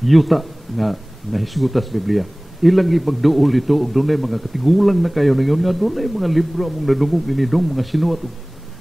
yuta nga nahisgutas sa Biblia. Ilang ipagduol ito ug dunay mga katigulang na kayo ningon nga dunay mga libro among nadungog ini dong mga sinuwat og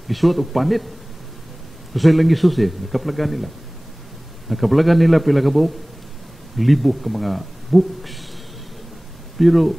gisuwat og panit. So ilang gisusi nakaplagan nila nakaplagan nila pila ka libo ka mga books pero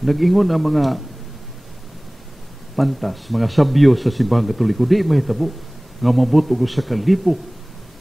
nag-ingon ang mga pantas, mga sabyo sa simbahang katoliko, di mahitabo nga mabot og usa ka lipo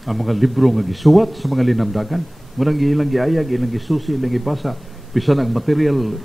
ang mga libro nga gisuwat sa mga linamdagan. Murang ilang giayag, ilang gisusi, ilang gibasa, bisan ang material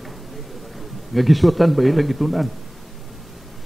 nga gisuwatan ba ilang gitunan.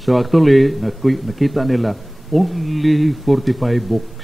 So actually, nakita nila only 45 books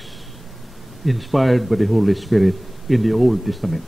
inspired by the Holy Spirit in the Old Testament.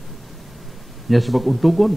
Nya sa pag-untugon,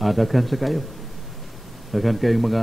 adakan sa kayo. Daghan kayong mga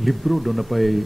libro doon na pa'y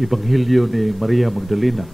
Ebanghelyo ni Maria Magdalena.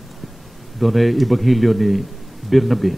Doon ay Ebanghelyo ni Bernabe.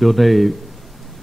Doon ay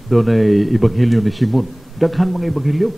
doon ay Ebanghelyo ni Simon. Daghan mga Ebanghelyo.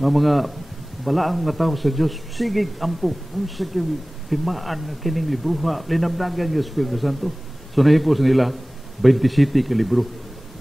Nga mga balaang nga tao sa Dios sige ampo unsa kay timaan nga kining libruha linamdagan nga Espiritu Santo. So nahipos nila 27 ka libro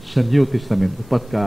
sa New Testament upat ka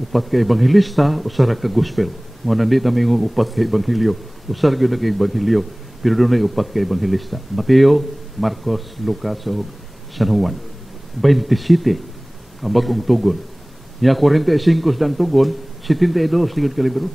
upat ka ebanghelista usara ka gospel. Mo nandi ta mingon upat ka ebanghelyo usar gyud ka ebanghelyo pero dunay upat ka ebanghelista. Mateo Marcos Lucas ug San Juan. 27 ang bagong tugon. Nya 45 dang tugon 72 tingod ka libro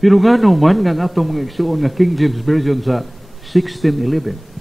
pero nga man nga atong mga igsuon nga King James Version sa 1611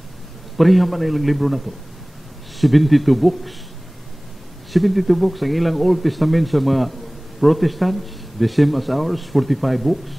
pareha man ilang libro na to. 72 books. 72 books. Ang ilang Old Testament sa mga Protestants the same as ours 45 books.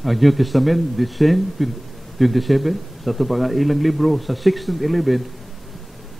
Ang New Testament the same 27 sa ito pa nga ilang libro sa 1611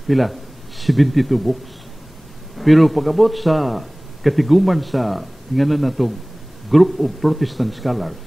pila? 72 books. Pero pagabot sa katiguman sa nganan na to group of Protestant scholars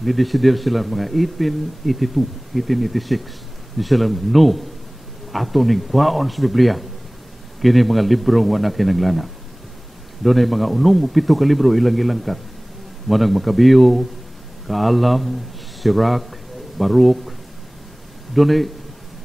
ni-decider sila mga 1882 1886 di sila no ato ning kwaon sa Biblia. Kini mga libro nga na kinanglana. Doon ay mga unong o pito ka libro ilang-ilang kat manang Makabiyo Kaalam Sirak Baruk doon ay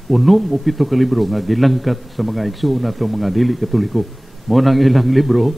unom o pito ka libro nga gilangkat sa mga igsuon nato mga dili katoliko. Mo nang ilang libro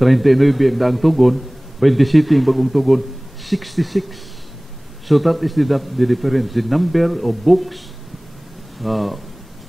39 ang daang tugon 27 ang bagong tugon 66 so that is the, the difference. The number of books uh,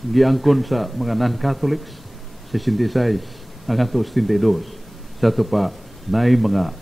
giangkon sa mga non-Catholics 66 ang ato 72 sa ito pa naay mga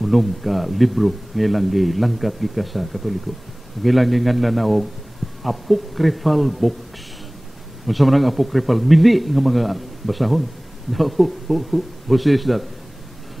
unom ka libro ngilang gilangkat gika sa katoliko. Ngilang ginganla na og apocryphal books. Unsa man ang apocryphal mini nga mga basahon. Who, who, says that.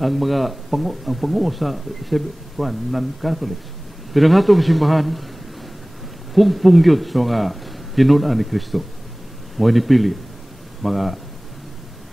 Ang mga pangu, ang panguo sa kuan non-Catholics. Pero ang atong simbahan hugpong gyud sa mga tinunan ni Kristo. Mo ni pili mga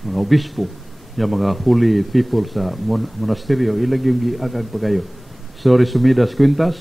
mga obispo yung mga holy people sa mon- monasteryo ilag yung giagag pagayo so resumidas quintas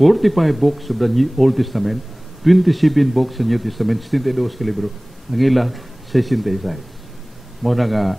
45 books of the New Old Testament 27 books sa New Testament 72 ka libro ang ila 66 mo nga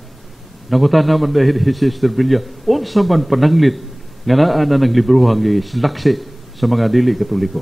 nangutan naman dahil ni Sister Bilya unsa man pananglit nga naa na ng librohang islaksi sa mga dili katoliko.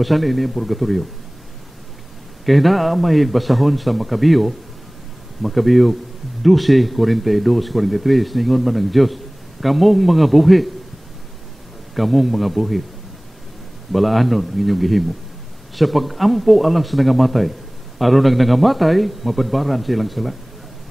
Saan ini ang purgatorio kaya naa may basahon sa Makabiyo Makabiyo 12, 42, 43 ningon man ng Diyos kamong mga buhi kamong mga buhi balaanon ang inyong gihimo. Sa pagampo alang sa nangamatay aron ang nangamatay mapadbaran sa ilang sala.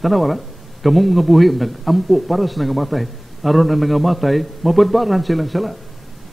Tanawa ra kamong mga buhi nagampo para sa nangamatay aron ang nangamatay mapadbaran sa ilang sala.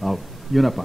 Oh, yun na pa.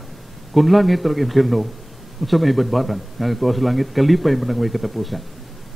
Kung langit o impierno unsa may badbaran? Nga tuwa sa langit kalipay man ang may katapusan.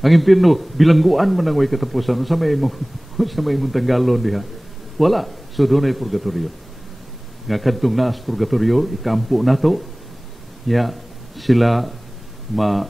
Ang impierno bilangguan man ang way katapusan. Unsa may mo unsa may imong tanggalon diha? Wala. So dunay purgatorio. Nga kadtong naas purgatorio ikampo nato ya sila ma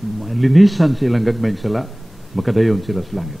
malinisan silang gagmayng sala makadayon sila sa langit.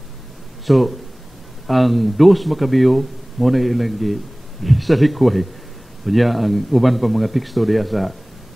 So ang dos makabiyo mo na ilang gi sa likway Unya ang uban pa mga teksto diya sa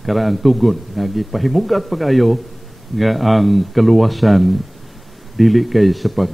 karaang tugon nga gipahimugat pag-ayo nga ang kaluwasan dili kay sa pag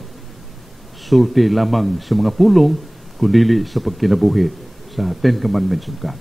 sulti lamang sa mga pulong kundi sa pagkinabuhi sa Ten Commandments of God.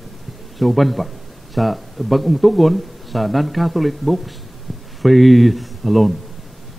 So uban pa sa bagong tugon sa non-Catholic books faith alone.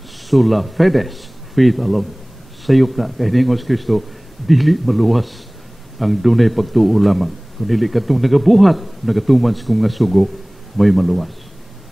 Sola fides faith alone. Sayop na kay Ningos Kristo dili maluwas ang dunay pagtuo lamang. Kundi kadtong nagabuhat nagatuman sa kung nga sugo may maluwas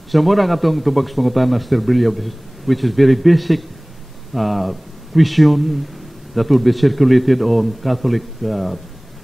so mo nga atong tubag sa pangutana Sir Brillo which is very basic uh, question that will be circulated on Catholic uh,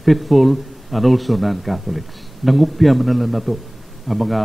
faithful and also non-Catholics. Nangupya man na nato ang mga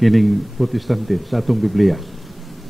kining protestante sa atong Biblia.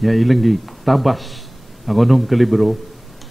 Nga ilang tabas ang unong kalibro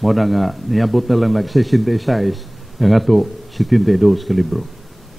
mo na nga niabot na lang nag 66 ang ato 72 kalibro.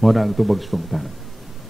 Mo na ang tubag sa.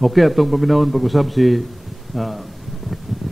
Okay, atong paminawon pag-usap si uh,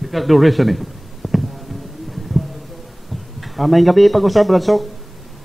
Ricardo Resane. Ah, may gabi pag-usap, Brad Sok.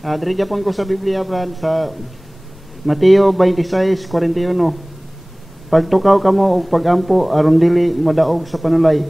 Ah, diri gyapon ko sa Biblia, Brad, sa Mateo 26:41. Pagtukaw kamo og pagampo aron dili madaog sa panulay.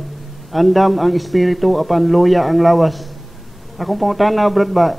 Andam ang espiritu apan loya ang lawas. Akong pangutana, Brad ba,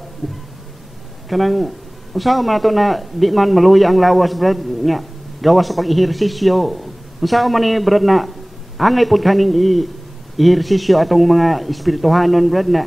kanang unsa man ato na di man maluya ang lawas, Brad, nga gawas sa pag-ehersisyo. Unsa man ni Brad na angay pud kaning i ehersisyo atong mga espirituhanon, Brad, na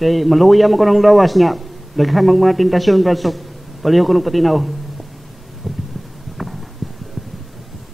kay maluya mo ko ng lawas nga daghamang mga tentasyon brad so paliho ko ng patinaw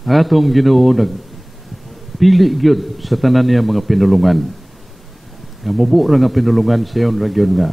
atong Ginoo nag pili gyud sa tanan niya mga pinulungan. Nga mubo ra nga pinulungan sa iyon ra gyud nga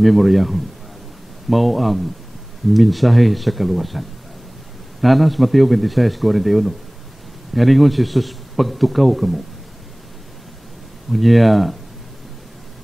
memoryahon. Mao ang mensahe sa kaluwasan. Nanas Mateo 26:41. Nganingon si Jesus pagtukaw kamo. Unya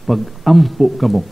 pag-ampo kamo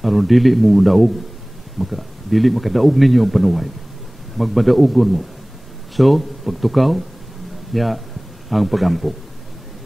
aron dili mo daog maka dili makadaog ninyo ang panuway. Magmadaugon mo. So pagtukaw ya ang pagampo.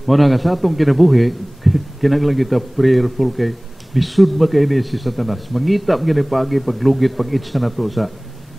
Mo na nga sa atong kinabuhi kinahanglan kita prayerful kay lisud ba ni si Satanas? Mangita gani pagi paglugit pag itsa na to sa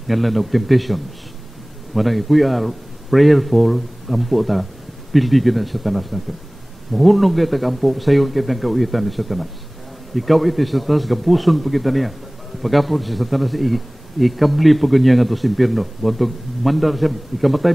ngalan of temptations mo na if we are prayerful ampo ta pildi gina sa Satanas nato Mahunong kita kampo sayon kita ng kauitan ni Satanas. Ikaw iti Satanas, gapuson pa kita niya. Pagapon si Satanas, ikabli pa niya nga to sa impirno. Bontog mandar siya, ikamatay,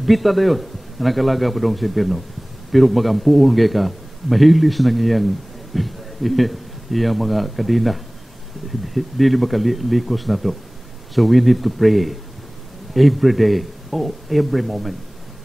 bita na yun. Anang kalaga pa dong sa impirno. Pero magampuon kay ka, mahilis ng iyang iyang mga kadina. Dili makalikos na to. So we need to pray every day, oh, every moment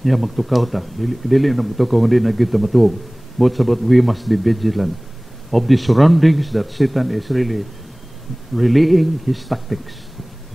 niya magtukaw ta. Dili, na magtukaw, hindi na kita matuog. But sabot, we must be vigilant of the surroundings that Satan is really relaying his tactics.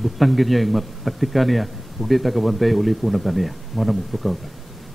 Butangin niya yung taktika niya, kung di ta kabantay, uli po na ta niya. Muna magtukaw ka.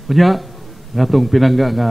Kunya, nga tong pinangga nga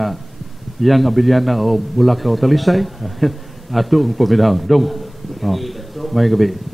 yang abiliana o bulakaw talisay, ato ang paminahon. Dong, oh, may gabi.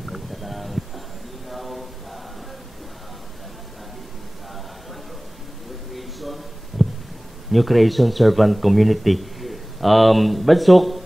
New Creation Servant Community. Um, Badsok,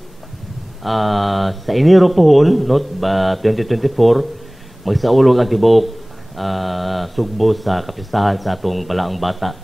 ah, sa Enero pohon, no, ba 2024, magsaulog ang tibuok ah, sugbo sa kapistahan sa atong balaang bata,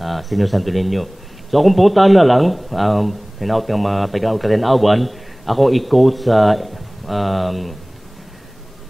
uh, Senyor Santo Niño. So akong puntahan na lang, um, hinaut ng mga taga katinawan, akong i-quote sa um,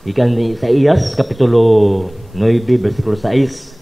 ikan sa Iyas, Kapitulo 9, versikulo 6.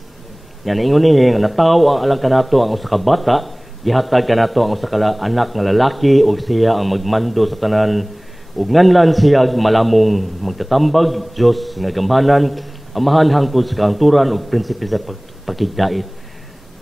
Yan ingon ni nga nataw ang alang kanato ang usa ka bata, gihatag kanato ang usa ka anak nga lalaki ug siya ang magmando sa tanan ug nganlan siya malamong magtatambag Dios nga gamhanan amahan hangtod sa kanturan ug prinsipe sa pagkigdait.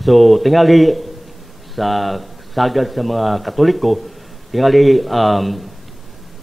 So tingali sa sagad sa mga Katoliko, tingali um,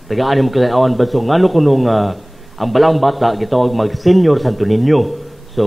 tagaan mo kay awan banso ngano kuno nga ang balang bata gitawag mag Senior Santo Niño. So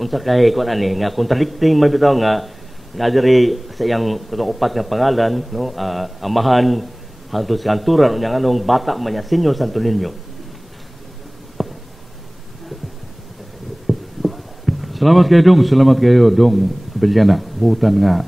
unsa kay kun ani nga contradicting man bitaw nga nadiri sa iyang upat nga pangalan no ah, amahan hangtod sa kanturan unya nganong bata man niya Senior Santo Niño. Salamat kayo dong, salamat kayo dong Abeliana. Butan nga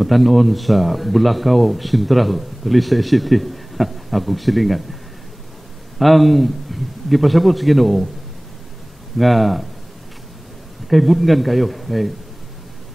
matanon sa Bulacau Central, Talisay City, akong silingan. Ang gipasabot sa Ginoo nga kay budngan kayo kay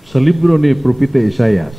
sa libro ni Propeta Isayas,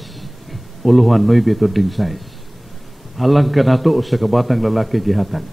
uluhan 9 to 16. Alang ka nato sa kabatang lalaki gihatag.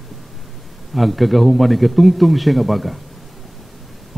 Ang kagahuman ni katungtong siya nga baga.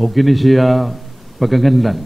O kini siya paganganlan.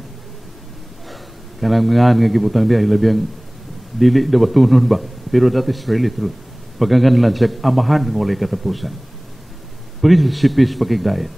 Kanang nga nga gibutang diya ilabiyang dili da batunon ba? Pero that is really true. Paganganlan siya amahan ng walay katapusan. Prinsipis pakigdayat.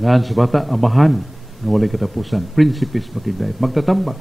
Ngan sa bata amahan ng walay katapusan. Prinsipis pakigdayat. Magtatambak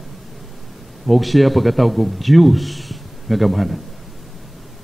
o siya pagkatawag og Diyos nga gamhanan.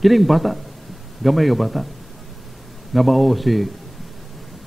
Kining bata, gamay nga bata, nga mao si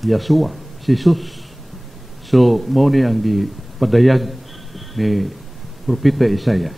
Yasua, si Jesus. So, mao ni ang gipadayag ni Propeta Isayas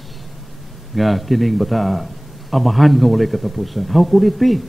nga kining bata amahan nga walay katapusan. How could it be?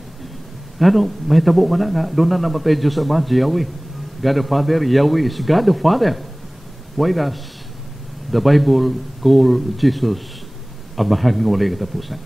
Ngano, may tabo man na nga, doon na namatay Diyos Ama, Yahweh. God the Father, Yahweh is God the Father. Why does the Bible call Jesus amahan nga walay katapusan.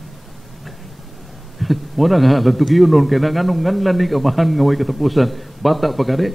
Muna nga, lantugiyon nun, kaya nganong nganlan ni amahan nga walay katapusan, bata pa gani.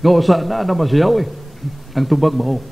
Nga usa na naman siya eh. Ang tubag mo,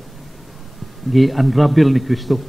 gi-unravel ni Kristo.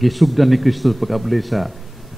Gisugdan ni Kristo pag-abli sa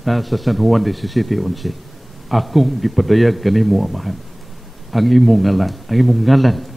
nasa San Juan 17.11. Akong gipadayag kanimo amahan. Ang imong ngalan, ang imong ngalan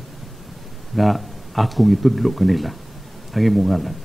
nga akong itudlo kanila. Ang imong ngalan.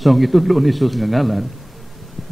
So ang itudlo ni Jesus nga ngalan,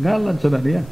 ngalan sa na niya.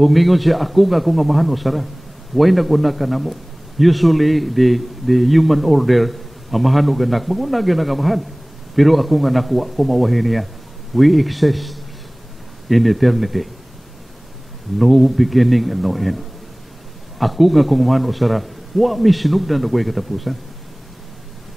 Mingon siya, ako nga akong amahan o sara. Why naguna ka na mo? Usually, the, the human order, amahan o ganak, maguna gyud ang amahan. Pero ako nga nakuha ko niya. We exist in eternity. No beginning and no end. Ako nga kung amahan o sara, wa mi sinugdan na katapusan.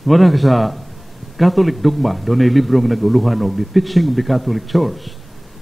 Muna sa Catholic dogma, doon ay librong naguluhan og the teaching of the Catholic Church.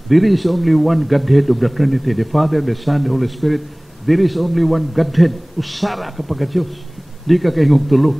There is only one Godhead of the Trinity, the Father, the Son, the Holy Spirit. There is only one Godhead, usara kapag Diyos. Di ka kaingog tulo.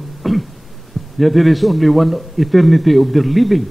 Yet there is only one eternity of their living.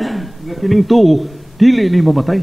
Nga kining tuo, dili ni mamatay.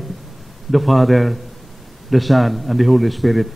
The Father, the Son, and the Holy Spirit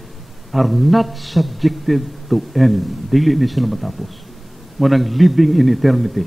are not subjected to end. Dili ni sila matapos. Munang living in eternity.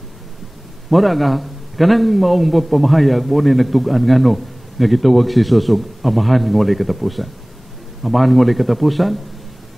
Mura nga, kanang maong pamahayag mo ni nagtugan nga no, nga gitawag si Jesus og amahan ng walay katapusan. Amahan ng walay katapusan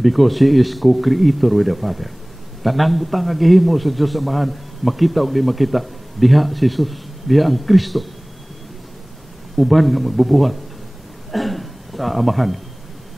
because He is co-creator with the Father. Tanang butang nga gihimo sa Dios amahan, makita og di makita, diha si Jesus, diha ang Kristo. Uban nga magbubuhat sa amahan.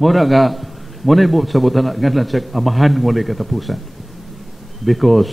Mura nga, muna ibo sa butana, nga lang siya amahan ng walay katapusan. Because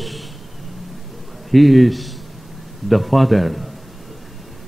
He is the Father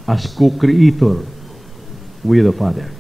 as co-creator with the Father.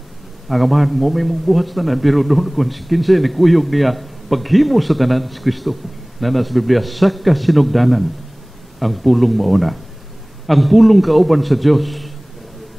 Ang amahan mo may mong sa tanan, pero doon kung kinsa ni kuyog niya paghimo sa tanan sa Kristo. Na nasa Biblia, sa kasinugdanan ang pulong mauna. Ang pulong kauban sa Diyos,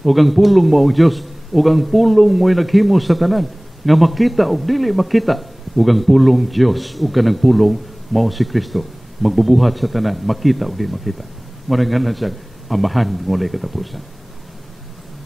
o ang pulong mo ang Diyos, o ang pulong mo'y naghimo sa tanan, nga makita o dili makita, o ang pulong Diyos, o kanang pulong mao si Kristo, magbubuhat sa tanan, makita o di makita. Muna nga siya, amahan ngulay katapusan.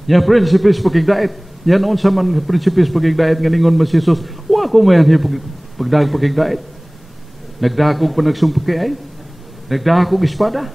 Yan, prinsipis pagkigdait. Yan on sa man prinsipis pagkigdait nga ningon mas Jesus, wa ko mo yan pag, pagdag pagkigdait. Nagdakog pa nagsumpag kay ay. Nagdakog espada.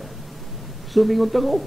Sumingon tango.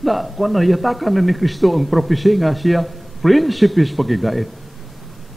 Na, kung na, yatakan na ni Kristo ang prophecy nga siya, prinsipis pagkigdait.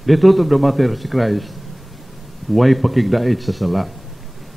The truth of the matter si Christ, why pagkigdait sa sala?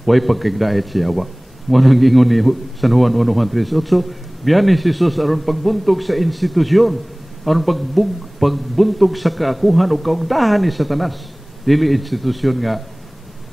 Why pagkigdait siya? Wa Munang ingon ni San Juan 1.38. Biyan ni Jesus aron pagbuntog sa institusyon, aron pagbug, pagbuntog sa kaakuhan o kaugdahan ni Satanas. Dili institusyon nga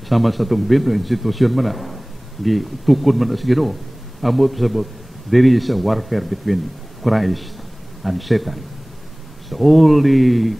sama sa tong bino, institusyon man na, di tukod man na sa Ginoo. Amot sa bot, there is a warfare between Christ and Satan. So all the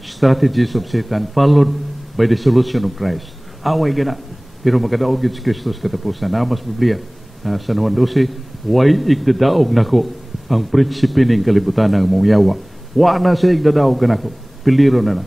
strategies of Satan followed by the solution of Christ. Away gana. Pero magkadaog yun si Kristus katapusan. Namas Biblia, uh, San Juan 12, Way igdadaog nako ang prinsipe ng kalibutan ng mong yawa. Wa na siya igdadaog ka nako. Piliro na na.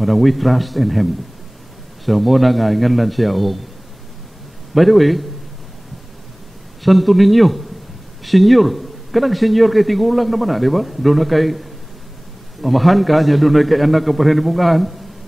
Manang we trust in Him. So muna nga, ingan lang siya og. By the way, Santo Niño, Senyor, kanang senyor kay tigulang naman na, di ba? Doon na kay amahan ka niya, doon na kay anak ka pa rin.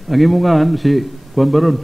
Ang imungahan, si Juan Baron,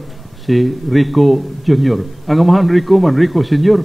si Rico Jr. Ang amahan Rico man, Rico Senior.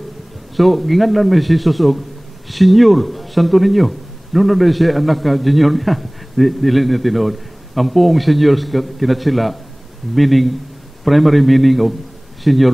So, ginganlan may si Jesus og Senior Santo Niño. Noon na siya anak ka junior niya. Di- Dili niya tinuod. Ang poong seniors kinat sila, meaning, primary meaning of senior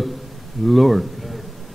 Lord.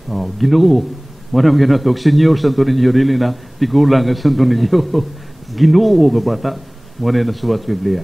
Oh, ginoo. Mo nang ginatok, senior santo ninyo, dili na tigulang ang santo ninyo. ginoo nga bata. Mo na nasuwat Biblia.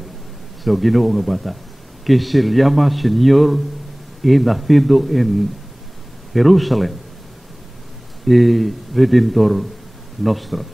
So, ginoo nga bata. Que se llama Señor y nacido en Jerusalem y Redentor nostros.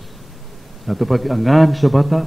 Ato pag-angan sa bata,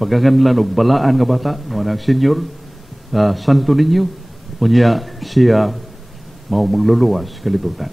paganganlan og balaan nga bata, mo nang senior, ah, santo ninyo, unya siya mao magluluwas kalibutan.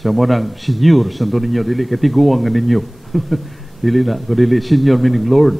So mo nang senior, santo ninyo, dili katiguang nga ninyo. dili na, kung dili senior meaning Lord.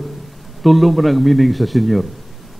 Tulo mo ang meaning sa senior.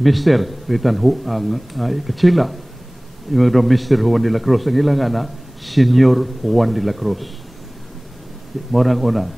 Mister, ritan hu, ang ay, katsila. Yung Mr. Juan de la Cruz. Ang ilang ana, Senior Juan de la Cruz. Mo nang una,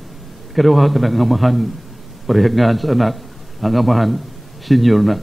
kaduha ka ng amahan parehangan sa anak ang amahan senior na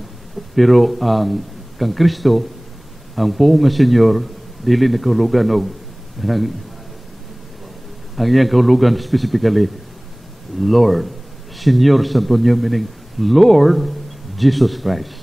pero ang kang Kristo ang buong nga senior dili na kahulugan og ang ang iyang kahulugan specifically Lord Senior Niño meaning Lord Jesus Christ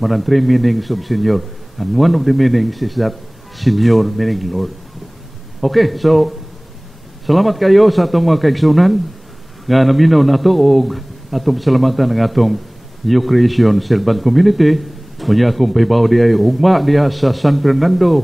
man ang three meanings of senior and one of the meanings is that senior meaning Lord okay so Salamat kayo sa atong mga kaigsunan nga naminaw nato og atong salamatan ng atong New Creation Servant Community. Unya akong paibaw di ay ugma diha sa San Fernando.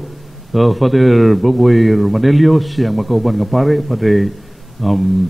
Uh, Father Boboy Romanelio, siyang makauban nga pare, Father um,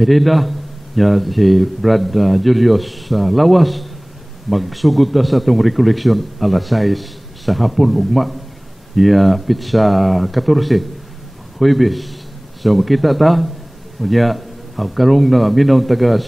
Merida, ya si Brad uh, Julius uh, Lawas, magsugod ta sa atong recollection alas 6 sa hapon ugma. Ya pizza 14 Huwebes. So makita ta unya karong na minaw taga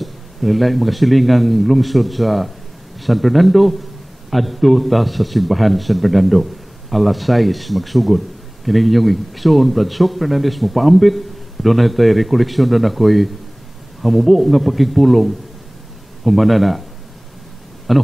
mga silingang lungsod sa San Fernando adto ta sa simbahan San Fernando. Alas 6 magsugod kini inyong igsoon Brad Sok Fernandez mo paambit doon na tayo rekoleksyon na ako'y hamubo nga pagkigpulong. Humana na ano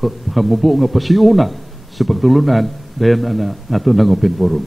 ha- hamubo nga pasiuna sa pagtulunan dayan ana nato ng open forum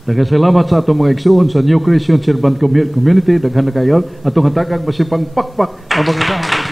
Daghang salamat sa atong mga igsuon sa New Christian Servant Commu- Community. Daghan na kayo. Atong hatagag masipang pakpak ang mga.